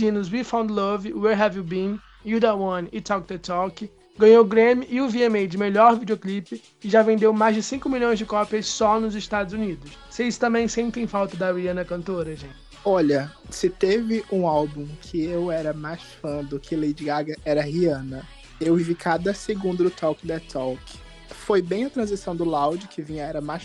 hinos We Found Love, Where Have You Been, You The One e Talk the Talk. Ganhou o Grammy e o VMA de melhor videoclipe e já vendeu mais de 5 milhões de cópias só nos Estados Unidos. Vocês também sentem falta da Rihanna cantora, gente? Olha, se teve um álbum que eu era mais fã do que Lady Gaga, era Rihanna. Eu vivi cada segundo do Talk That Talk. Foi bem a transição do Loud, que vinha, era mais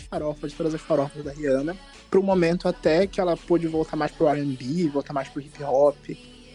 farofa de todas as farofas da Rihanna, pro momento até que ela pôde voltar mais pro R&B, voltar mais pro hip hop.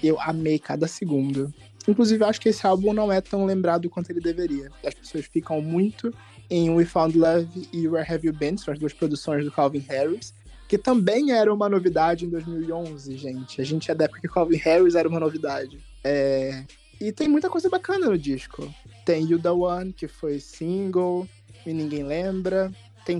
Eu amei cada segundo. Inclusive, acho que esse álbum não é tão lembrado quanto ele deveria. As pessoas ficam muito em We Found Love e Where Have You Been, são as duas produções do Calvin Harris, que também era uma novidade em 2011, gente. A gente é da época que Calvin Harris era uma novidade. É... E tem muita coisa bacana no disco. Tem You The One, que foi single e ninguém lembra. Tem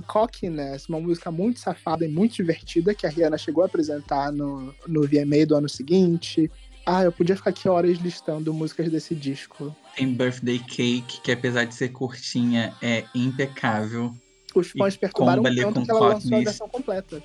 Cockiness, uma música muito safada e muito divertida que a Rihanna chegou a apresentar no, no VMA do ano seguinte. Ah, eu podia ficar aqui horas listando músicas desse disco. Tem Birthday Cake, que apesar de ser curtinha, é impecável. Os fãs e perturbaram tanto que ela lançou a versão completa.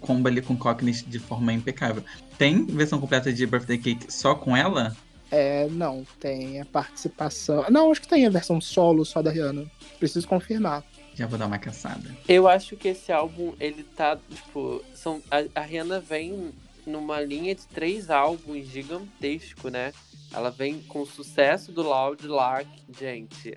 Comba ali com Cockney de forma impecável. Tem versão completa de Birthday Cake só com ela? É, não, tem a participação. Não, acho que tem a versão solo só da Rihanna. Preciso confirmar. Já vou dar uma caçada. Eu acho que esse álbum, ele tá, tipo, são, a, a Rihanna vem numa linha de três álbuns gigantesco, né? Ela vem com o sucesso do Loud Lark, gente,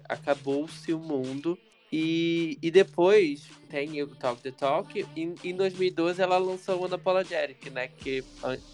acabou-se o mundo. E, e depois tem o Talk the Talk. E em 2012 ela lançou o Unapologetic, né? Que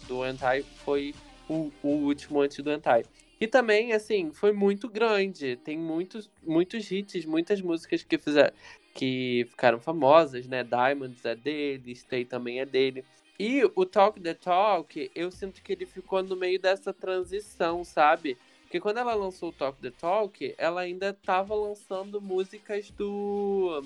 do Anti foi o, o último antes do Anti. E também, assim, foi muito grande. Tem muitos, muitos hits, muitas músicas que fizeram, que ficaram famosas, né? Diamonds é dele, Stay também é dele. E o Talk the Talk, eu sinto que ele ficou no meio dessa transição, sabe? Porque quando ela lançou o Talk the Talk, ela ainda estava lançando músicas do,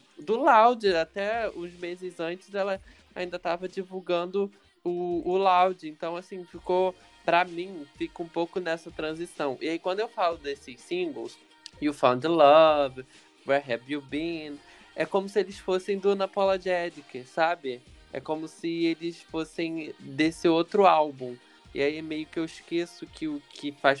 do Loud. Até uns meses antes ela ainda estava divulgando o, o Loud. Então, assim, ficou. Pra mim, fica um pouco nessa transição. E aí, quando eu falo desses singles, You Found Love, Where Have You Been, é como se eles fossem do Unapologetic, sabe? É como se eles fossem desse outro álbum. E aí meio que eu esqueço que o que faz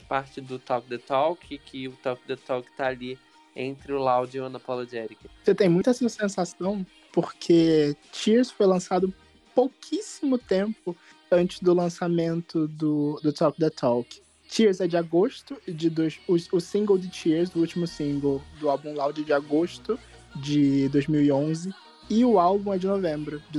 parte do Talk the Talk, que o Talk the Talk tá ali entre o Loud e o Unapologetic. Você tem muita essa sensação porque Tears foi lançado pouquíssimo tempo antes do lançamento do, do Talk the Talk. Tears é de agosto, de dois, o, o single de Tears, o último single do álbum Loud de agosto de 2011. E o álbum é de novembro de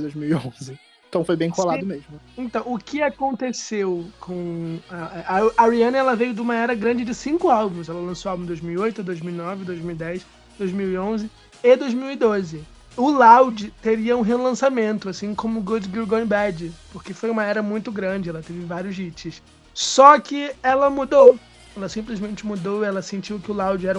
2011. Então foi bem colado Sim. mesmo. Então, o que aconteceu com. A, a, Ariana ela veio de uma era grande de cinco álbuns. Ela lançou álbum em 2008, 2009, 2010, 2011 e 2012. O Loud teria um relançamento, assim como Good Girl Gone Bad, porque foi uma era muito grande, ela teve vários hits. Só que ela mudou. Ela simplesmente mudou, ela sentiu que o Loud era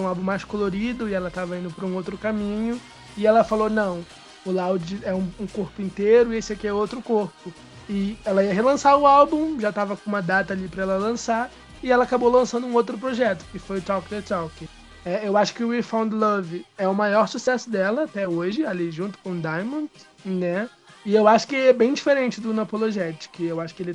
um álbum mais colorido e ela estava indo para um outro caminho. E ela falou: não, o Loud é um, um, corpo inteiro e esse aqui é outro corpo. E ela ia relançar o álbum, já tava com uma data ali para ela lançar, e ela acabou lançando um outro projeto, que foi Talk the Talk. É, eu acho que We Found Love é o maior sucesso dela até hoje, ali junto com Diamond, né? E eu acho que é bem diferente do Unapologetic, eu acho que ele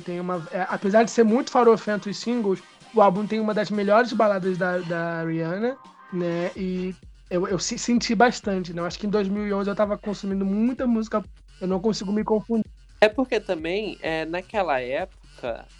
tem uma... É, apesar de ser muito farofento os singles, o álbum tem uma das melhores baladas da, da Rihanna, né? E eu, eu senti bastante, né? Eu acho que em 2011 eu tava consumindo muita música, eu não consigo me confundir. É porque também, é, naquela época,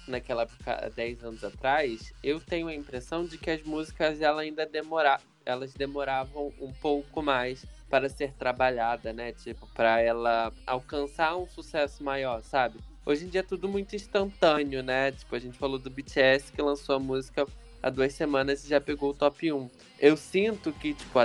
naquela época, 10 anos atrás, eu tenho a impressão de que as músicas ela ainda demora, elas demoravam um pouco mais para ser trabalhada, né? Tipo, para ela alcançar um sucesso maior, sabe? Hoje em dia é tudo muito instantâneo, né? Tipo, a gente falou do BTS que lançou a música há duas semanas e já pegou o top 1. Eu sinto que, tipo,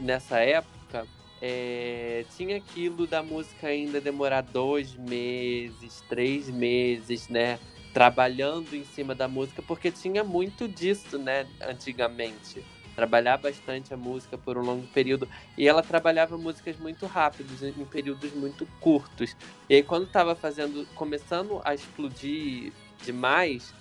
nessa época, é, tinha aquilo da música ainda demorar dois meses, três meses, né? Trabalhando em cima da música, porque tinha muito disso, né? Antigamente. Trabalhar bastante a música por um longo período. E ela trabalhava músicas muito rápidos, em períodos muito curtos. E aí, quando estava fazendo, começando a explodir demais,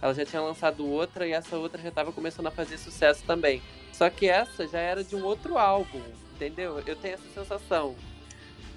ela já tinha lançado outra e essa outra já estava começando a fazer sucesso também. Só que essa já era de um outro álbum, entendeu? Eu tenho essa sensação.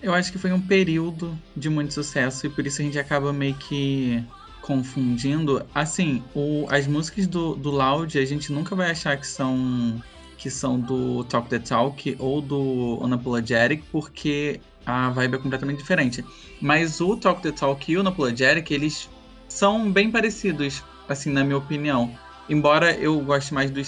Eu acho que foi um período de muito sucesso e por isso a gente acaba meio que confundindo. Assim, o, as músicas do, do Loud a gente nunca vai achar que são que são do Talk the Talk ou do Unapologetic, porque a vibe é completamente diferente. Mas o Talk the Talk e o Unapologetic, eles são bem parecidos, assim, na minha opinião. Embora eu goste mais dos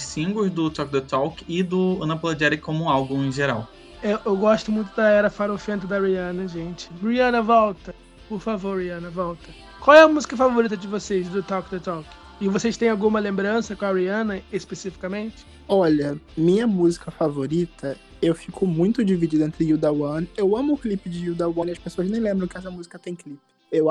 singles do Talk the Talk e do Unapologetic como álbum em geral. Eu, eu gosto muito da era farofenta da Rihanna, gente. Rihanna, volta. Por favor, Rihanna, volta. Qual é a música favorita de vocês do Talk the Talk? E vocês têm alguma lembrança com a Rihanna especificamente? Olha, minha música favorita, eu fico muito dividido entre You The One. Eu amo o clipe de You The One e as pessoas nem lembram que essa música tem clipe. Eu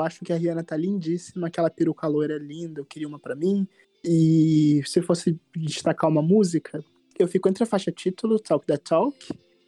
acho que a Rihanna tá lindíssima, aquela peruca loira é linda, eu queria uma para mim. E se fosse destacar uma música, eu fico entre a faixa título, Talk the Talk,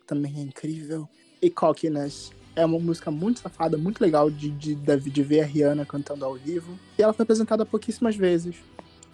também é incrível, e Cockiness. É uma música muito safada, muito legal de, de, de ver a Rihanna cantando ao vivo. E ela foi apresentada pouquíssimas vezes.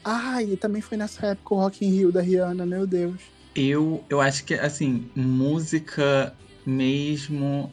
Ah, e também foi nessa época o Rock in Rio da Rihanna, meu Deus. Eu, eu acho que, assim, música mesmo...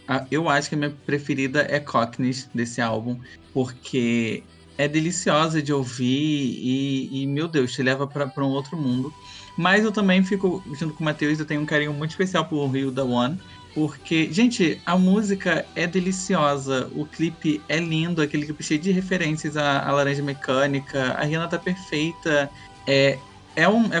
Eu acho que a minha preferida é Cockneys desse álbum, porque é deliciosa de ouvir e, e meu Deus, te leva para um outro mundo. Mas eu também fico, junto com o Matheus, eu tenho um carinho muito especial por Rio da One. Porque, gente, a música é deliciosa, o clipe é lindo, aquele clipe cheio de referências à, à Laranja Mecânica, a Rihanna tá perfeita. É, é, um, é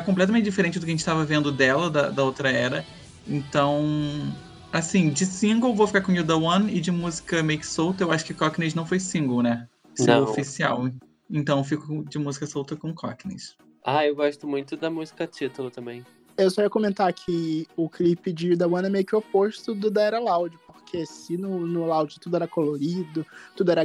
completamente diferente do que a gente estava vendo dela, da, da outra era. Então, assim, de single vou ficar com You The One e de música Make Solta, eu acho que Cockneys não foi single, né? Single oficial. Então eu fico de música solta com Cockneys. Ah, eu gosto muito da música título também. Eu só ia comentar que o clipe de The One é meio que oposto do da Era Loud, porque se no, no Loud tudo era colorido, tudo era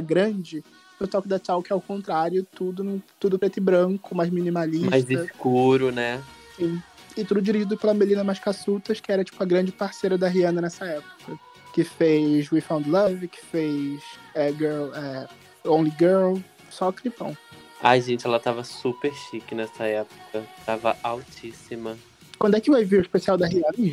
grande, no Talk da Talk é o contrário, tudo, tudo preto e branco, mais minimalista. Mais escuro, né? Sim. E tudo dirigido pela Melina Mascassutas, que era tipo a grande parceira da Rihanna nessa época. Que fez We Found Love, que fez é, Girl, é, Only Girl, só clipão. Ai, gente, ela tava super chique nessa época. Tava altíssima. Quando é que vai vir o especial da Rihanna,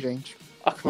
gente?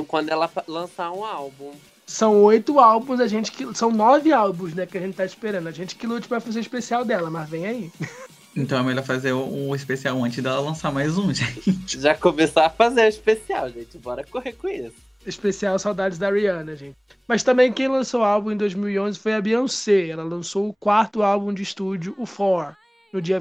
Quando ela lançar um álbum. São oito álbuns, a gente que. São nove álbuns, né, que a gente tá esperando. A gente que lute pra fazer o especial dela, mas vem aí. Então é melhor fazer o, o especial antes dela lançar mais um, gente. Já começar a fazer o especial, gente. Bora correr com isso. Especial Saudades da Rihanna, gente. Mas também quem lançou o álbum em 2011 foi a Beyoncé. Ela lançou o quarto álbum de estúdio, o Four, no dia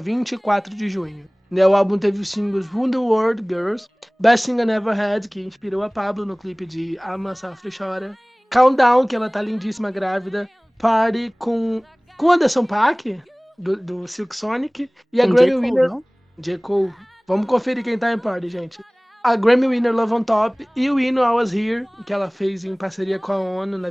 24 de junho. Né, o álbum teve os singles Wonder World Girls, Best Thing I Never Had, que inspirou a Pablo no clipe de Ama Safra Chora, Countdown, que ela tá lindíssima grávida, Party com, com Anderson Paak, do, do Silk Sonic, e a Grammy Winner. J. Cole. Vamos conferir quem tá em Party, gente a Grammy Winner Love on Top e o hino I Was Here, que ela fez em parceria com a ONU na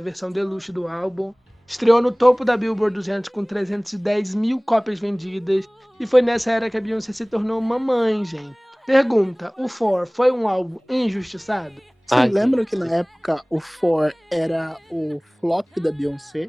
versão deluxe do álbum. Estreou no topo da Billboard 200 com 310 mil cópias vendidas e foi nessa era que a Beyoncé se tornou mamãe, gente. Pergunta, o For foi um álbum injustiçado? Vocês lembram que na época o For era o flop da Beyoncé?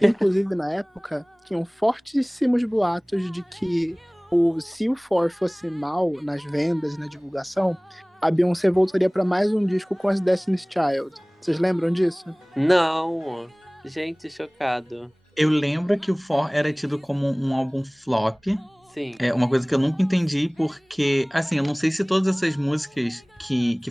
Inclusive na época tinham fortíssimos boatos de que o, se o For fosse mal nas vendas e na divulgação, a Beyoncé voltaria para mais um disco com as Destiny's Child. Vocês lembram disso? Não. Gente, chocado. Eu lembro que o For era tido como um álbum flop. Sim. É uma coisa que eu nunca entendi, porque, assim, eu não sei se todas essas músicas que, que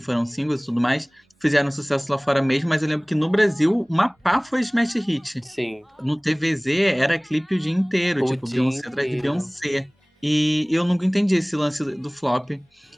foram singles e tudo mais fizeram sucesso lá fora mesmo, mas eu lembro que no Brasil, uma pá foi Smash Hit. Sim. No TVZ era clipe o dia inteiro, O tipo, dia Beyoncé atrás de. Beyoncé. E eu nunca entendi esse lance do flop.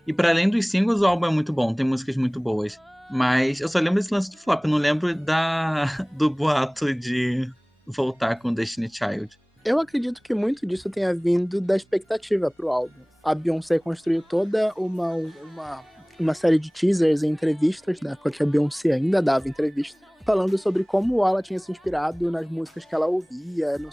E para além dos singles, o álbum é muito bom, tem músicas muito boas. Mas eu só lembro desse lance do flop, eu não lembro da, do boato de voltar com Destiny Child. Eu acredito que muito disso tenha vindo da expectativa pro álbum. A Beyoncé construiu toda uma, uma, uma série de teasers e entrevistas, na época que a Beyoncé ainda dava entrevista, falando sobre como ela tinha se inspirado nas músicas que ela ouvia, no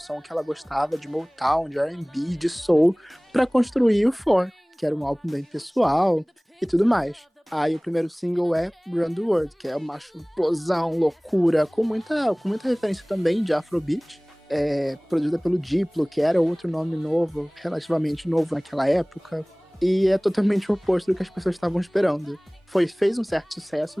som que ela gostava de Motown, de R&B, de soul, para construir o For, que era um álbum bem pessoal e tudo mais. Aí o primeiro single é Grand World, que é uma explosão, loucura, com muita, com muita referência também de Afrobeat é, produzida pelo Diplo, que era outro nome novo, relativamente novo naquela época, e é totalmente o oposto do que as pessoas estavam esperando. Foi, fez um certo sucesso,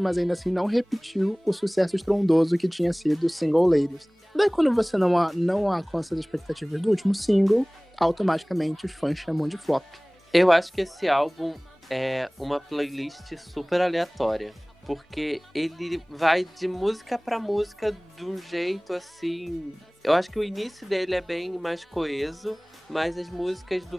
mas ainda assim não repetiu o sucesso estrondoso que tinha sido Single Ladies. Daí quando você não, a- não alcança as expectativas do último single, automaticamente os fãs chamam de flop. Eu acho que esse álbum é uma playlist super aleatória. Porque ele vai de música pra música de um jeito assim. Eu acho que o início dele é bem mais coeso, mas as músicas do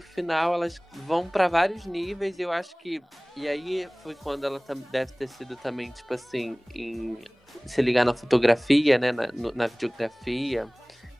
final elas vão pra vários níveis. E eu acho que. E aí foi quando ela deve ter sido também, tipo assim, em se ligar na fotografia, né? Na, na videografia.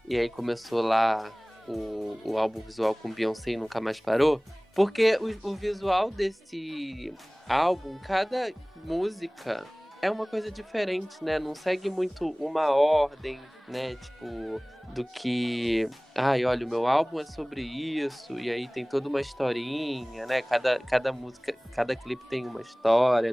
E aí começou lá o, o álbum visual com Beyoncé e nunca mais parou. Porque o, o visual desse álbum, cada música é uma coisa diferente, né? Não segue muito uma ordem, né? Tipo, do que. Ai, olha, o meu álbum é sobre isso, e aí tem toda uma historinha, né? Cada, cada música, cada clipe tem uma história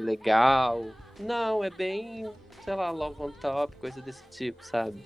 legal. Não, é bem, sei lá, Love on Top, coisa desse tipo, sabe?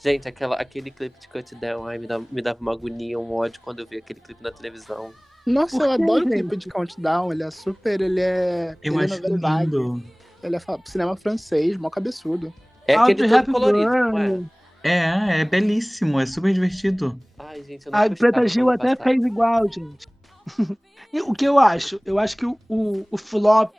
Gente, aquela, aquele clipe de Cut Down, ai, me dava, me dava uma agonia, um ódio quando eu vi aquele clipe na televisão. Nossa, Por eu quê, adoro o clipe de Countdown, ele é super, ele é... Eu ele é acho vague, lindo. Ele é cinema francês, mó cabeçudo. É Audrey aquele todo colorido, é? É, é belíssimo, é super divertido. Ai, gente, eu não A Preta Gil até passava. fez igual, gente. E o que eu acho? Eu acho que o, o, o flop,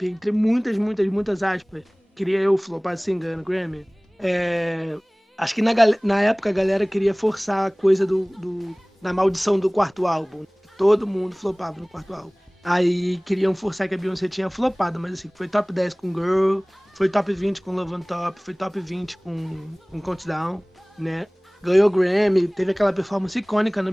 entre muitas, muitas, muitas aspas, queria eu flopar sem engano, Grammy. é, acho que na, na época a galera queria forçar a coisa do, do, da maldição do quarto álbum. Todo mundo flopava no quarto álbum. Aí queriam forçar que a Beyoncé tinha flopado, mas assim, foi top 10 com Girl, foi top 20 com Love on Top, foi top 20 com, com Countdown, né? Ganhou Grammy, teve aquela performance icônica no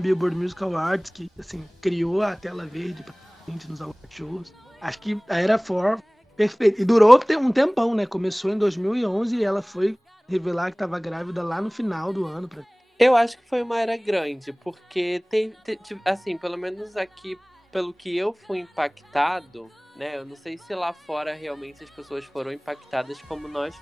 Billboard Musical Awards, que, assim, criou a tela verde pra gente nos award shows. Acho que a Era 4, perfeito. E durou um tempão, né? Começou em 2011 e ela foi revelar que tava grávida lá no final do ano. Pra... Eu acho que foi uma era grande, porque tem, te- te- assim, pelo menos aqui, pelo que eu fui impactado, né? Eu não sei se lá fora realmente as pessoas foram impactadas como nós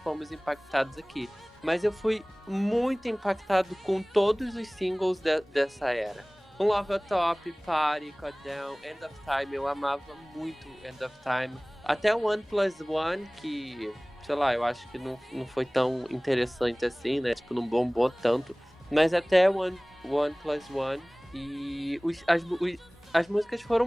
fomos impactados aqui. Mas eu fui muito impactado com todos os singles de- dessa era. Com Love on Top, Party, Cut Down, End of Time, eu amava muito End of Time. Até o One Plus One, que, sei lá, eu acho que não, não foi tão interessante assim, né? Tipo, não bombou tanto. Mas até One, One Plus One. E os- as, os- as músicas foram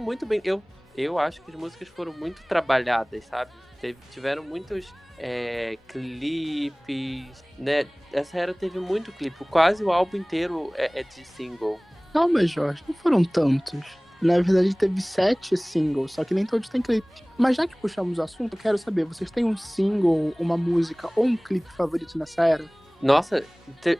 muito bem. Eu, eu acho que as músicas foram muito trabalhadas, sabe? Teve- tiveram muitos é, clipes, né? Essa era teve muito clipe. Quase o álbum inteiro é, é de single. Calma, Jorge, não foram tantos. Na verdade, teve sete singles, só que nem todos têm clipe. Mas já que puxamos o assunto, eu quero saber, vocês têm um single, uma música ou um clipe favorito nessa era? Nossa, te-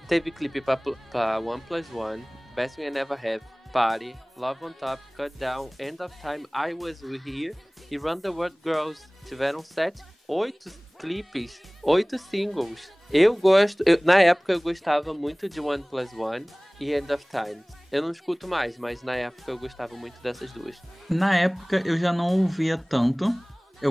teve clipe pra, pra One Plus One, Best We Never Have, Party, Love on Top, Cut Down, End of Time, I Was Here e Run the World Girls. Tiveram sete, oito clipes, oito singles. Eu gosto, eu- na época eu gostava muito de One Plus One e End of Time. Eu não escuto mais, mas na época eu gostava muito dessas duas. Na época eu já não ouvia tanto. Eu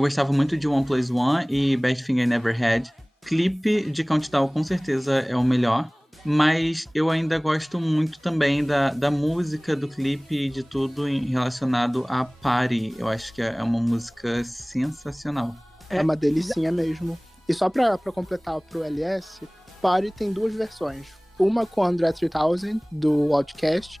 gostava muito de One Plus One e Best Thing I Never Had. Clipe de Countdown com certeza é o melhor. Mas eu ainda gosto muito também da, da música, do clipe e de tudo em- relacionado a Party. Eu acho que é uma música sensacional. É, É, uma delicinha mesmo. E só pra, pra completar pro LS, Party tem duas versões. Uma com André 3000, do Outcast,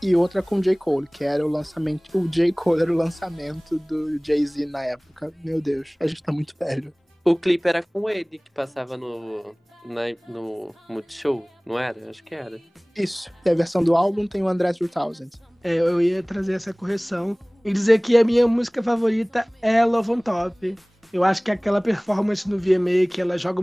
e outra com J. Cole, que era o lançamento. O J. Cole era o lançamento do Jay-Z na época. Meu Deus, a gente tá muito velho. O clipe era com ele que passava no, na, no Multishow, não era? Acho que era. Isso. E a versão do álbum tem o André 3000. É, eu ia trazer essa correção e dizer que a minha música favorita é Love on Top. Eu acho que aquela performance no VMA que ela joga o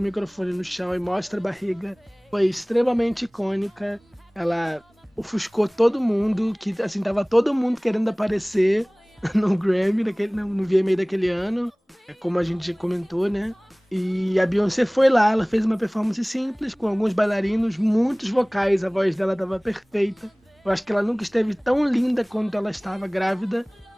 microfone no chão e mostra a barriga foi extremamente icônica. Ela ofuscou todo mundo, que assim, tava todo mundo querendo aparecer no Grammy, daquele, no VMA daquele ano, é como a gente comentou, né? E a Beyoncé foi lá, ela fez uma performance simples, com alguns bailarinos, muitos vocais, a voz dela tava perfeita. Eu acho que ela nunca esteve tão linda quanto ela estava grávida.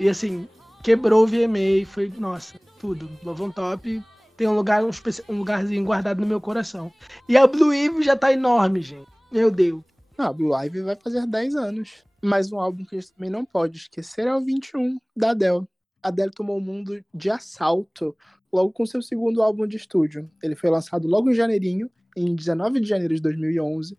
E assim, quebrou o VMA, foi, nossa, tudo. Love on Top tem um lugar, um, um lugarzinho guardado no meu coração. E a Blue Eve já tá enorme, gente. Meu Deus. Não, a Blue Ivy vai fazer 10 anos. Mas um álbum que a gente também não pode esquecer é o 21, da Adele. A Adele tomou o mundo de assalto logo com seu segundo álbum de estúdio. Ele foi lançado logo em janeirinho, em 19 de janeiro de 2011,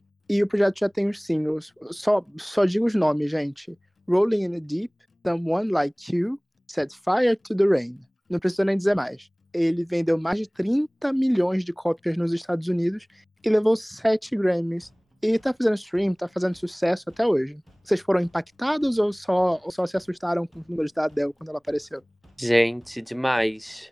e o projeto já tem os singles. Só, só digo os nomes, gente. Rolling in the Deep, Someone Like You, Set Fire to the Rain. Não precisa nem dizer mais. Ele vendeu mais de 30 milhões de cópias nos Estados Unidos e levou 7 Grammys e tá fazendo stream, tá fazendo sucesso até hoje. Vocês foram impactados ou só, ou só se assustaram com os números da Adele quando ela apareceu? Gente, demais.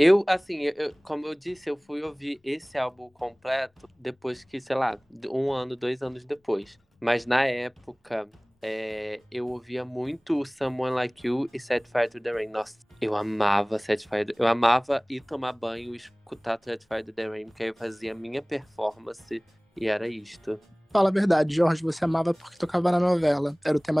Eu, assim, eu, como eu disse, eu fui ouvir esse álbum completo depois que, sei lá, um ano, dois anos depois. Mas na época, é, eu ouvia muito Someone Like You e Set Fire to the Rain. Nossa, eu amava Set Fire. Eu amava ir tomar banho e escutar Set Fire to the Rain, porque aí eu fazia a minha performance e era isto. Fala a verdade, Jorge, você amava porque tocava na novela. Era o tema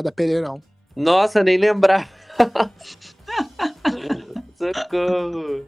da Pereirão. Nossa, nem lembrar. Socorro.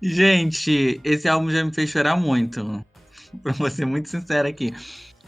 Gente, esse álbum já me fez chorar muito. Pra ser muito sincero aqui.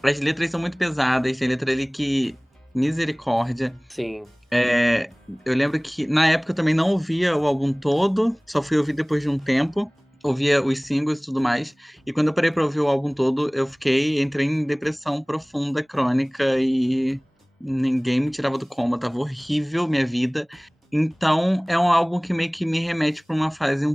As letras são muito pesadas, tem letra ali que. Misericórdia. Sim. É, eu lembro que na época eu também não ouvia o álbum todo, só fui ouvir depois de um tempo ouvia os singles e tudo mais. E quando eu parei pra ouvir o álbum todo, eu fiquei, entrei em depressão profunda, crônica, e ninguém me tirava do coma, tava horrível minha vida. Então é um álbum que meio que me remete pra uma fase um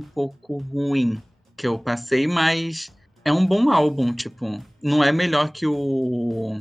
pouco ruim que eu passei, mas é um bom álbum, tipo, não é melhor que o.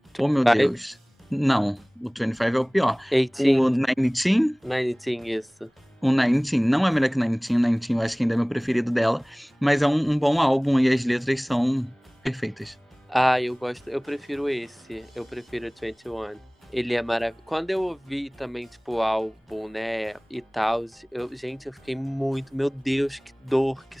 Oh meu Deus. Não, o 25 é o pior. 18. O 19? 19, isso o 19. Não é melhor que o 19, o 19 eu acho que ainda é meu preferido dela, mas é um, um, bom álbum e as letras são perfeitas. Ah, eu gosto, eu prefiro esse, eu prefiro o 21. Ele é maravilhoso. Quando eu ouvi também, tipo, o álbum, né, e tal, eu, gente, eu fiquei muito, meu Deus, que dor, que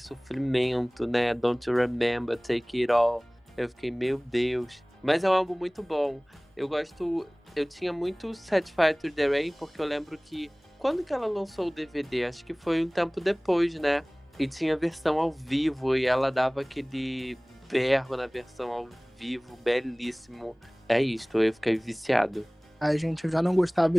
sofrimento, né, Don't You Remember, Take It All. Eu fiquei, meu Deus. Mas é um álbum muito bom. Eu gosto, eu tinha muito Satisfied to the Rain, porque eu lembro que quando que ela lançou o DVD? Acho que foi um tempo depois, né? E tinha versão ao vivo e ela dava aquele berro na versão ao vivo, belíssimo. É isto, eu fiquei viciado. Ai, gente, já não gostava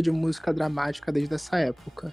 de música dramática desde essa época.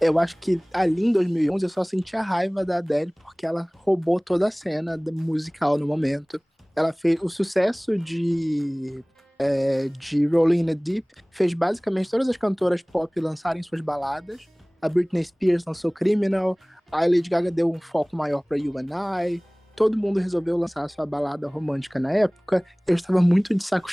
Eu acho que ali em 2011 eu só sentia raiva da Adele porque ela roubou toda a cena musical no momento. Ela fez o sucesso de é, de Rolling in the Deep, fez basicamente todas as cantoras pop lançarem suas baladas. A Britney Spears lançou Criminal, a Lady Gaga deu um foco maior para You and I. Todo mundo resolveu lançar sua balada romântica na época. Eu estava muito de saco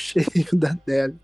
cheio da Adele.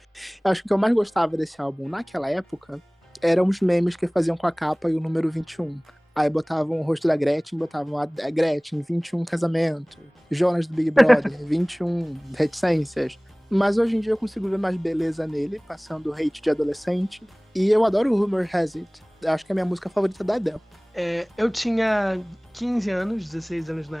Acho que o que eu mais gostava desse álbum naquela época eram os memes que faziam com a capa e o número 21. Aí botavam o rosto da Gretchen, botavam a Gretchen, 21 casamento. Jonas do Big Brother, 21 reticências. Mas hoje em dia eu consigo ver mais beleza nele, passando hate de adolescente. E eu adoro o Rumor Has It. Acho que é a minha música favorita da Adele. É, eu tinha 15 anos, 16 anos na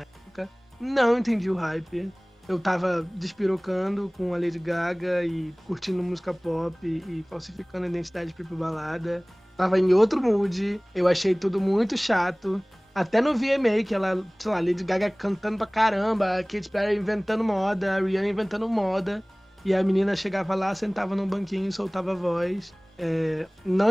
época. Não entendi o hype. Eu tava despirocando com a Lady Gaga e curtindo música pop e falsificando a identidade pra ir pro balada. Tava em outro mood. Eu achei tudo muito chato. Até no VMA, que ela, sei lá, Lady Gaga cantando pra caramba, a Katy Perry inventando moda, a Rihanna inventando moda. E a menina chegava lá, sentava num banquinho, soltava a voz. É, não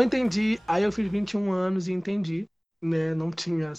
entendi. Aí eu fiz 21 anos e entendi. Né? Não tinha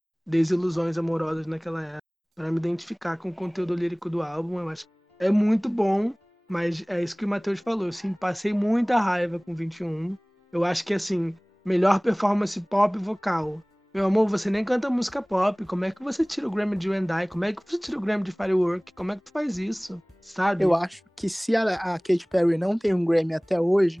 desilusões amorosas naquela época. Para me identificar com o conteúdo lírico do álbum, eu acho que é muito bom. Mas é isso que o Matheus falou. Assim, passei muita raiva com 21. Eu acho que, assim, melhor performance pop vocal. Meu amor, você nem canta música pop. Como é que você tira o Grammy de Wendai? Como é que você tira o Grammy de Firework? Como é que tu faz isso? Sabe? Eu acho que se a, a Katy Perry não tem um Grammy até hoje,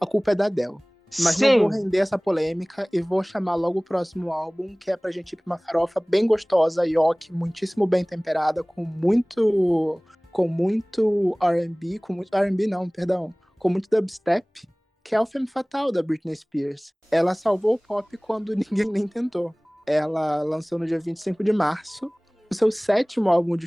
a culpa é da Adele. Mas Sim. não vou render essa polêmica e vou chamar logo o próximo álbum, que é pra gente ir pra uma farofa bem gostosa, yoke, muitíssimo bem temperada, com muito. com muito RB, com muito. RB não, perdão. Com muito dubstep, que é o Femme Fatal da Britney Spears. Ela salvou o pop quando ninguém nem tentou. Ela lançou no dia 25 de março o seu sétimo álbum de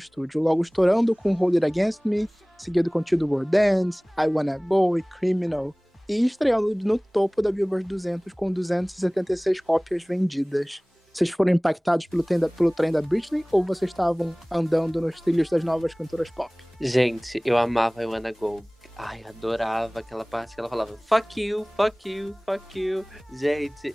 estúdio, logo estourando com Hold It Against Me, seguido com Till the World Dance, I Wanna Go e Criminal, e estreando no topo da Billboard 200 com 276 cópias vendidas. Vocês foram impactados pelo trem, da, pelo trem da Britney ou vocês estavam andando nos trilhos das novas cantoras pop? Gente, eu amava I Wanna Go. Ai, adorava aquela parte que ela falava fuck you, fuck you, fuck you. Gente,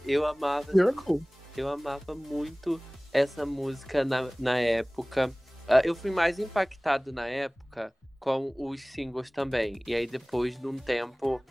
eu amava Miracle. Eu amava muito essa música na, na época. Ah, Eu fui mais impactado na época com os singles também. E aí depois de um tempo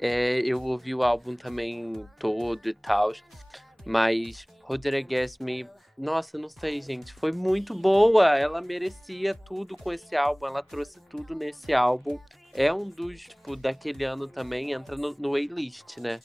é, eu ouvi o álbum também todo e tal. Mas It Against Me, nossa, não sei, gente, foi muito boa. Ela merecia tudo com esse álbum. Ela trouxe tudo nesse álbum. É um dos, tipo, daquele ano também, entra no, no A-list, né?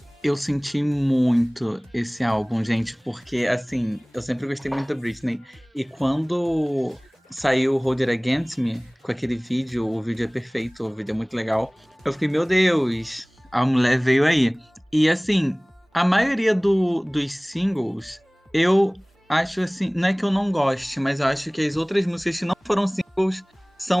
Eu senti muito esse álbum, gente, porque assim, eu sempre gostei muito da Britney. E quando saiu Hold It Against Me, com aquele vídeo, o vídeo é perfeito, o vídeo é muito legal. Eu fiquei, meu Deus, a mulher veio aí. E assim, a maioria do- dos singles, eu acho assim, não é que eu não goste, mas eu acho que as outras músicas que não foram singles são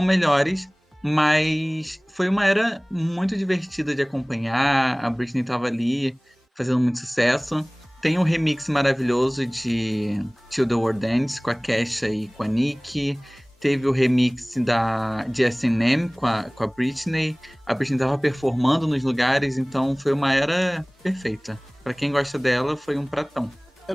melhores. Mas foi uma era muito divertida de acompanhar. A Britney tava ali fazendo muito sucesso. Tem um remix maravilhoso de Till the World Ends com a Kesha e com a Nicki. Teve o remix da, de S&M com a, com a Britney. A Britney tava performando nos lugares, então foi uma era perfeita. Pra quem gosta dela, foi um pratão. Eu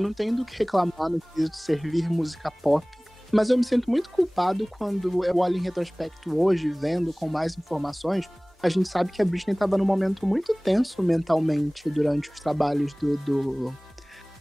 não tenho do que reclamar no quesito servir música pop, mas eu me sinto muito culpado quando eu olho em retrospecto hoje, vendo com mais informações. A gente sabe que a Britney estava num momento muito tenso mentalmente durante os trabalhos do, do,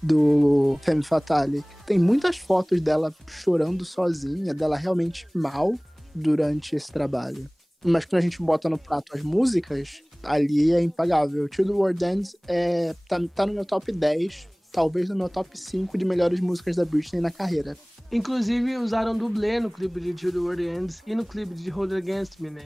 do Femme Fatale. Tem muitas fotos dela chorando sozinha, dela realmente mal durante esse trabalho. Mas quando a gente bota no prato as músicas, ali é impagável. Till the World Ends é, tá, tá no meu top 10 talvez no meu top 5 de melhores músicas da Britney na carreira. Inclusive usaram dublê no clipe de Till the World Ends e no clipe de Hold Against Me, né?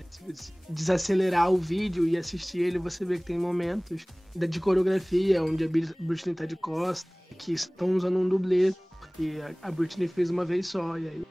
Desacelerar o vídeo e assistir ele, você vê que tem momentos de coreografia onde a Brit- Britney tá de costa, que estão usando um dublê, porque a Britney fez uma vez só e aí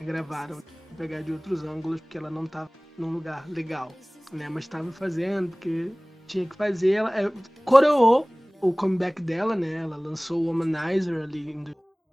gravaram pegar de outros ângulos porque ela não tava num lugar legal, né? Mas tava fazendo porque tinha que fazer. Ela é, coreou o comeback dela, né? Ela lançou o Womanizer ali em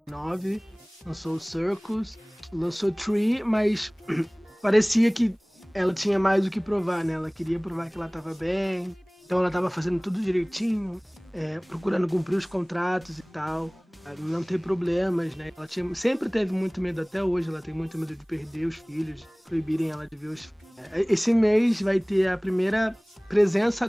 2009, lançou o Circus, lançou Tree, mas parecia que ela tinha mais o que provar, né? Ela queria provar que ela tava bem, então ela tava fazendo tudo direitinho, é, procurando cumprir os contratos e tal, não ter problemas, né? Ela tinha, sempre teve muito medo, até hoje ela tem muito medo de perder os filhos, proibirem ela de ver os é, Esse mês vai ter a primeira presença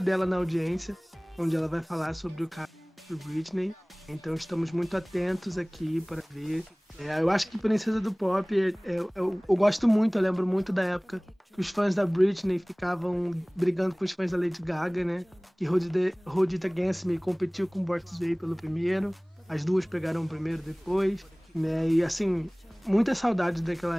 dela na audiência, onde ela vai falar sobre o caso do Britney. Então estamos muito atentos aqui para ver. É, eu acho que Princesa do Pop, é- é- eu, eu gosto muito, eu lembro muito da época que os fãs da Britney ficavam brigando com os fãs da Lady Gaga, né? Que Hold It, Hold It Against Me competiu com Bortis Way pelo primeiro. As duas pegaram o primeiro depois. Né? E assim, muita saudade daquela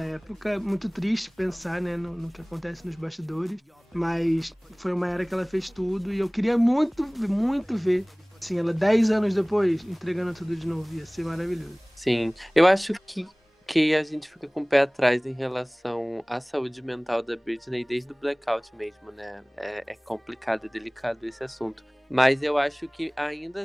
época. Muito triste pensar né, no, no que acontece nos bastidores. Mas foi uma era que ela fez tudo e eu queria muito, muito ver. Assim, ela 10 anos depois entregando tudo de novo. Ia ser maravilhoso. Sim, eu acho que, que a gente fica com o pé atrás em relação à saúde mental da Britney desde o blackout mesmo, né? É, é complicado, é delicado esse assunto. Mas eu acho que ainda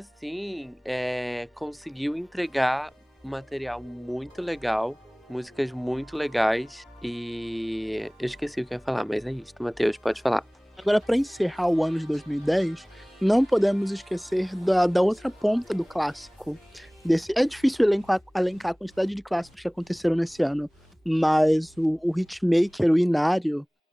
assim é, conseguiu entregar material muito legal, músicas muito legais. E eu esqueci o que eu ia falar, mas é isso, Matheus, pode falar. Agora, para encerrar o ano de 2010, não podemos esquecer da, da outra ponta do clássico. Desse, é difícil elencar, elencar a quantidade de clássicos que aconteceram nesse ano, mas o, o hitmaker, o Inário,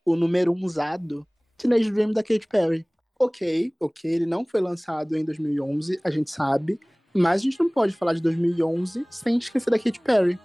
o número um usado, Teenage Dream da Katy Perry. Ok, ok, ele não foi lançado em 2011, a gente sabe, mas a gente não pode falar de 2011 sem esquecer da Katy Perry.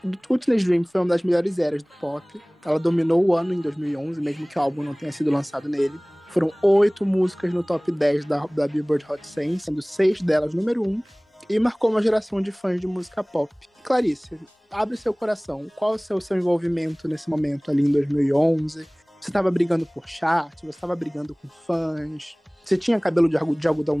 O Teenage Dream foi uma das melhores eras do pop. Ela dominou o ano em 2011, mesmo que o álbum não tenha sido lançado nele. Foram oito músicas no top 10 da, da Billboard Hot 100, sendo seis delas número um, e marcou uma geração de fãs de música pop. Clarice, abre seu coração. Qual é o seu, envolvimento nesse momento ali em 2011? Você estava brigando por chat? Você estava brigando com fãs? Você tinha cabelo de, de algodão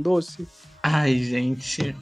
doce? Ai, gente.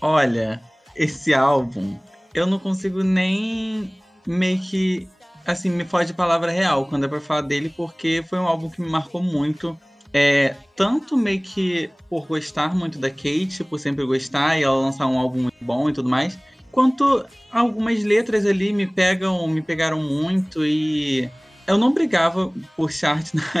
Olha, esse álbum, eu não consigo nem meio que. Assim, me foge a palavra real quando é pra falar dele, porque foi um álbum que me marcou muito. É, tanto meio que por gostar muito da Kate, por sempre gostar, e ela lançar um álbum muito bom e tudo mais, quanto algumas letras ali me pegam, me pegaram muito e eu não brigava por chart na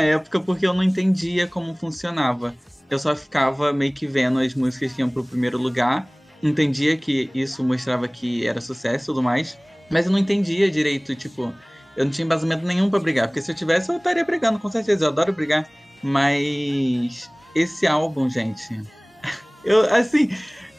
época porque eu não entendia como funcionava. Eu só ficava meio que vendo as músicas que iam pro primeiro lugar, entendia que isso mostrava que era sucesso e tudo mais, mas eu não entendia direito, tipo, eu não tinha embasamento nenhum para brigar, porque se eu tivesse eu estaria brigando, com certeza, eu adoro brigar, mas esse álbum, gente, eu assim,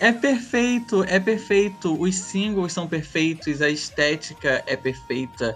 é perfeito, é perfeito. Os singles são perfeitos, a estética é perfeita.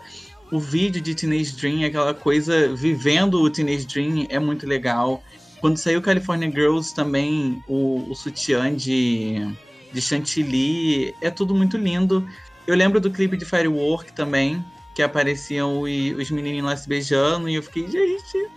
O vídeo de Teenage Dream, aquela coisa vivendo o Teenage Dream é muito legal. Quando saiu California Girls também, o, o sutiã de, de chantilly, é tudo muito lindo. Eu lembro do clipe de Firework também, que apareciam os, os menininhos lá se beijando, e eu fiquei, gente,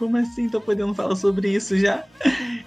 como assim tô podendo falar sobre isso já?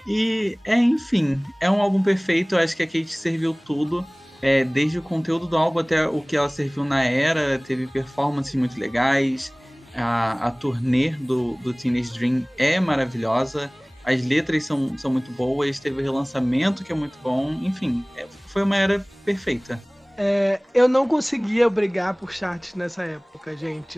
E, é, enfim, é um álbum perfeito. Eu acho que a Kate serviu tudo. É, desde o conteúdo do álbum até o que ela serviu na era. Teve performances muito legais. A, a turnê do, do Teenage Dream é maravilhosa. As letras são, são muito boas. Teve o relançamento que é muito bom. Enfim, é, foi uma era perfeita. É, eu não conseguia brigar por charts nessa época, gente.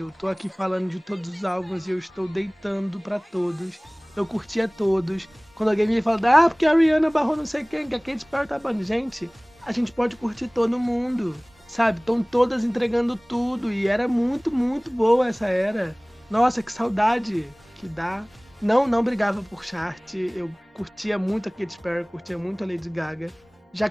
Eu tô aqui falando de todos os álbuns e eu estou deitando para todos. Eu curtia todos. Quando alguém me fala, ah, porque a Rihanna barrou não sei quem, que a Katy Perry tá bando. Gente, a gente pode curtir todo mundo, sabe? Estão todas entregando tudo e era muito, muito boa essa era. Nossa, que saudade que dá. Não, não brigava por chart. Eu curtia muito a Katy Perry, curtia muito a Lady Gaga já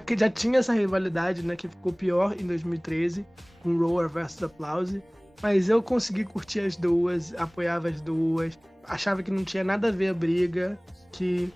que já tinha essa rivalidade, né, que ficou pior em 2013 com Roar versus Applause, mas eu consegui curtir as duas, apoiava as duas, achava que não tinha nada a ver a briga, que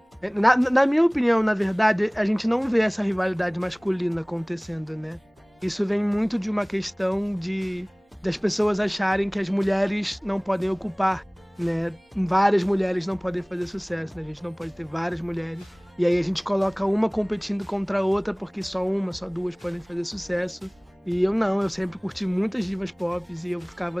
na, na minha opinião, na verdade, a gente não vê essa rivalidade masculina acontecendo, né? Isso vem muito de uma questão de das pessoas acharem que as mulheres não podem ocupar, né? Várias mulheres não podem fazer sucesso, né? A gente não pode ter várias mulheres e aí a gente coloca uma competindo contra a outra, porque só uma, só duas podem fazer sucesso. E eu não, eu sempre curti muitas divas pop e eu ficava,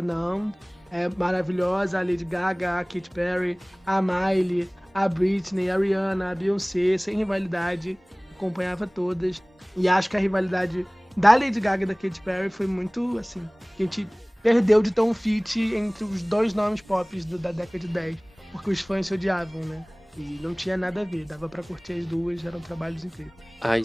não, é maravilhosa a Lady Gaga, a Katy Perry, a Miley, a Britney, a Rihanna, a Beyoncé, sem rivalidade, acompanhava todas. E acho que a rivalidade da Lady Gaga e da Katy Perry foi muito, assim, que a gente perdeu de tão fit entre os dois nomes pop da década de 10, porque os fãs se odiavam, né? E não tinha nada a ver, dava para curtir as duas, eram trabalhos incríveis. Ai,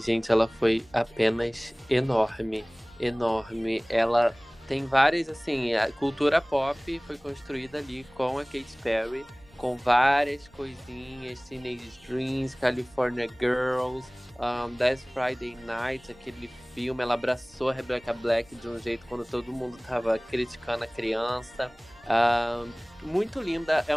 gente, ela foi apenas enorme, enorme. Ela tem várias, assim, a cultura pop foi construída ali com a Katy Perry, com várias coisinhas, Teenage Dreams, California Girls, um, Last Friday Night, aquele filme, ela abraçou a Rebecca Black de um jeito quando todo mundo tava criticando a criança. Um, muito linda, é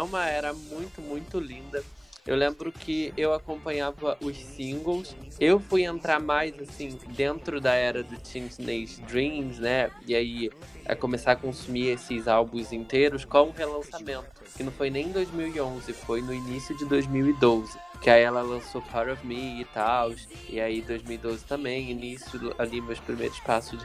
uma era muito, muito linda. Eu lembro que eu acompanhava os singles. Eu fui entrar mais assim dentro da era do Teenage Dreams, né? E aí a começar a consumir esses álbuns inteiros com o relançamento, que não foi nem em 2011, foi no início de 2012. Que aí ela lançou Part of Me e tal. E aí 2012 também, início ali meus primeiros passos de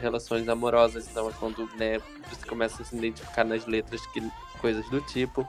relações amorosas. Então é quando né, você começa a se identificar nas letras que coisas do tipo.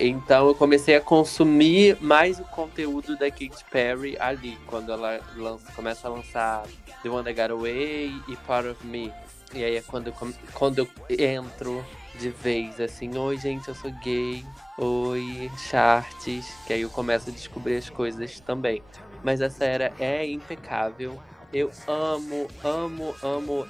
Então eu comecei a consumir mais o conteúdo da Katy Perry ali, quando ela lança, começa a lançar The One That Got Away e Part of Me. E aí é quando quando eu entro de vez, assim, oi gente, eu sou gay, oi, charts, que aí eu começo a descobrir as coisas também. Mas essa era é impecável, Eu amo, amo, amo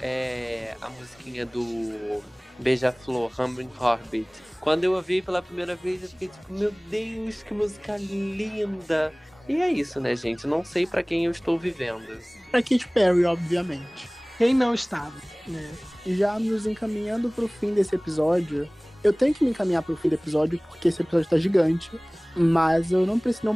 é, a musiquinha do Beija-Flor, Humming Orbit. Quando eu ouvi pela primeira vez, eu fiquei tipo, meu Deus, que música linda! E é isso, né, gente? Não sei para quem eu estou vivendo. Pra Katy Perry, obviamente. Quem não estava, né? Já nos encaminhando pro fim desse episódio, eu tenho que me encaminhar pro fim do episódio porque esse episódio tá gigante, mas eu não preciso, não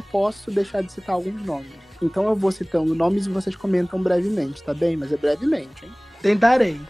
posso deixar de citar alguns nomes. Então eu vou citando nomes e vocês comentam brevemente, tá bem? Mas é brevemente, hein? Tentarei.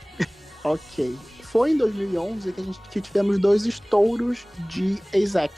Ok. Foi em 2011 que a gente que tivemos dois estouros de Exact,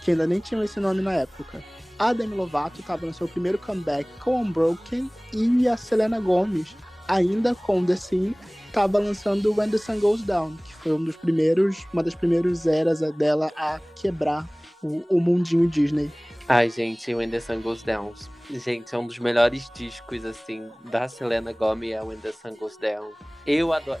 que ainda nem tinham esse nome na época. A Demi Lovato estava no seu primeiro comeback com Unbroken e a Selena Gomez, ainda com The Sim, estava lançando When the Sun Goes Down, que foi um dos primeiros, uma das primeiras eras dela a quebrar o, o mundinho Disney. Ai, gente, When the Sun Goes Down. Gente, é um dos melhores discos, assim, da Selena Gomez, é When the Sun Goes Down. Eu adoro,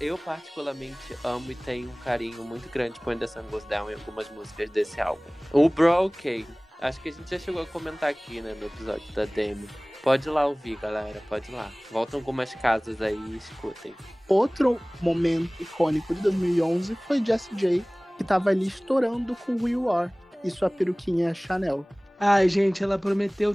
eu particularmente amo e tenho um carinho muito grande por When the Sun Goes Down em algumas músicas desse álbum. O Broken, acho que a gente já chegou a comentar aqui, né, no episódio da Demi. Pode ir lá ouvir, galera, pode ir lá. Voltam algumas casas aí e escutem. Outro momento icônico de 2011 foi Jessie J, que estava ali estourando com You Are e sua peruquinha Chanel. Ai, gente, ela prometeu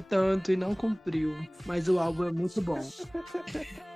tanto e não cumpriu. Mas o álbum é muito bom.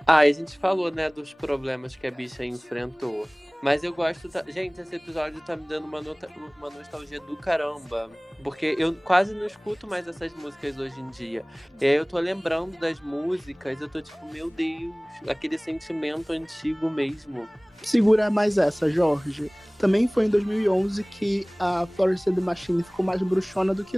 Ah, e a gente falou, né, dos problemas que a bicha enfrentou. Mas eu gosto. ta- Gente, esse episódio tá me dando uma, nota- uma nostalgia do caramba. Porque eu quase não escuto mais essas músicas hoje em dia. E aí eu tô lembrando das músicas, eu tô tipo, meu Deus, aquele sentimento antigo mesmo. Segura mais essa, Jorge. Também foi em 2011 que a Florence and the Machine ficou mais bruxona do que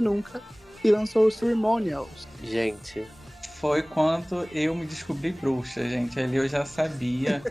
nunca e lançou o Ceremonials. Gente, Foi quando eu me descobri bruxa, gente. Ali eu já sabia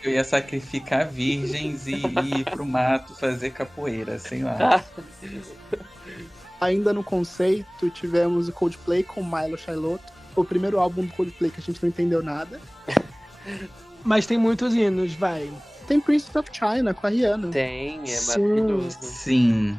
que eu ia sacrificar virgens e ir pro mato fazer capoeira, sei lá. Ainda no conceito, tivemos o Coldplay com Milo Shiloto, o primeiro álbum do Coldplay que a gente não entendeu nada. Mas tem muitos hinos, vai. Tem Princess of China com a Rihanna. tem, é maravilhoso. Sim, sim,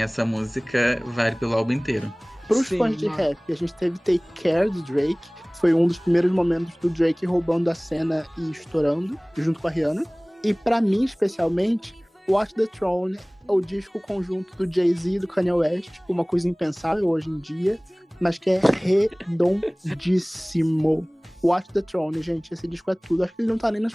essa música vale pelo álbum inteiro. Para os Sim, fãs de mano. rap, a gente teve Take Care do Drake. Foi um dos primeiros momentos do Drake roubando a cena e estourando, junto com a Rihanna. E para mim, especialmente, Watch the Throne, o disco conjunto do Jay-Z e do Kanye West, uma coisa impensável hoje em dia, mas que é redondíssimo. Watch the Throne, gente, esse disco é tudo. Acho que ele não tá nem nas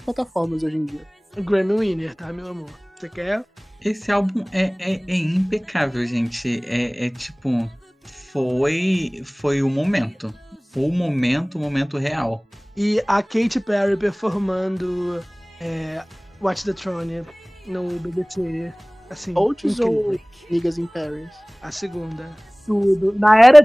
plataformas hoje em dia. Grammy Winner, tá, meu amor? Você quer? Esse álbum é, é, é impecável, gente. É, é tipo. Foi, foi o momento. O momento, o momento real. E a Katy Perry performando é, Watch the Throne no BBC. Assim, incrível. ou Niggas in Paris? A segunda. Tudo. Na era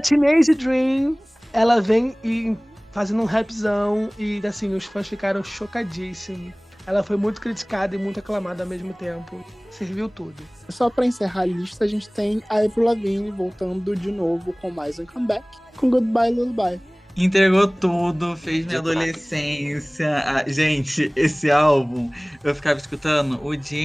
Teenage Dream, ela vem e fazendo um rapzão e assim, os fãs ficaram chocadíssimos. Ela foi muito criticada e muito aclamada ao mesmo tempo. Serviu tudo. Só pra encerrar a lista, a gente tem a Avril Lavigne voltando de novo com mais um comeback, com Goodbye Lullaby. Entregou tudo, fez minha adolescência. Ah, gente, esse álbum eu ficava escutando o dia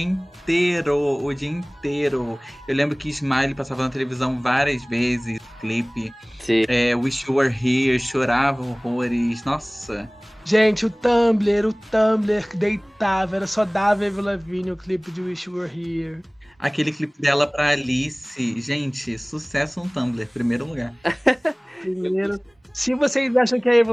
inteiro, o dia inteiro. Eu lembro que Smile passava na televisão várias vezes, clipe. Sim. É, Wish You Were Here, chorava horrores. Nossa. Gente, o Tumblr, o Tumblr que deitava, era só dava Avril Lavigne o clipe de Wish You Were Here. Aquele clipe dela pra Alice. Gente, sucesso no Tumblr, primeiro lugar. Primeiro. Se vocês acham que a Avril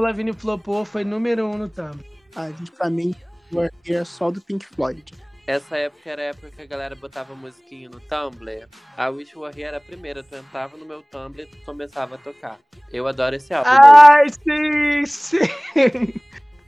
Lavigne flopou, foi número um no Tumblr. A gente, pra mim, We're Here é só do Pink Floyd. Essa época era a época que a galera botava musiquinha no Tumblr. A Wish You Were Here era a primeira. Tu entrava no meu Tumblr e tu começava a tocar. Eu adoro esse álbum. Ai, sim, sim.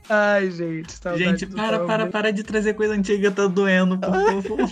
Ai, gente, saudade Gente, para, para, para de trazer coisa antiga, tá doendo, por favor.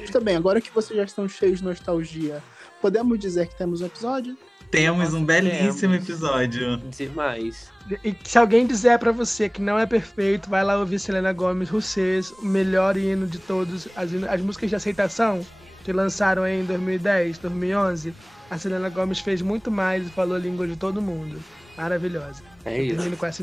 Mas também, agora que vocês já estão cheios de nostalgia, podemos dizer que temos um episódio? Temos um belíssimo Temos. episódio. Demais. E se alguém disser pra você que não é perfeito, vai lá ouvir Selena Gomez Rousseff, o melhor hino de todos, as, as músicas de aceitação que lançaram aí em 2010, 2011. A Selena Gomez fez muito mais e falou a língua de todo mundo. Maravilhosa. É isso. Termino com essa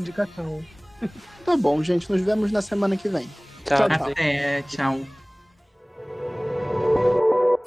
indicação. Tá bom, gente, nos vemos na semana que vem. Tchau, Tchau, tchau. Até, tchau.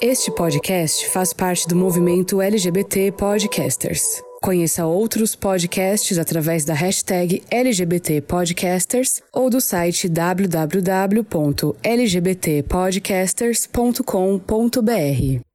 Este podcast faz parte do movimento LGBT Podcasters. Conheça outros podcasts através da hashtag LGBT Podcasters ou do site www.lgbtpodcasters.com.br.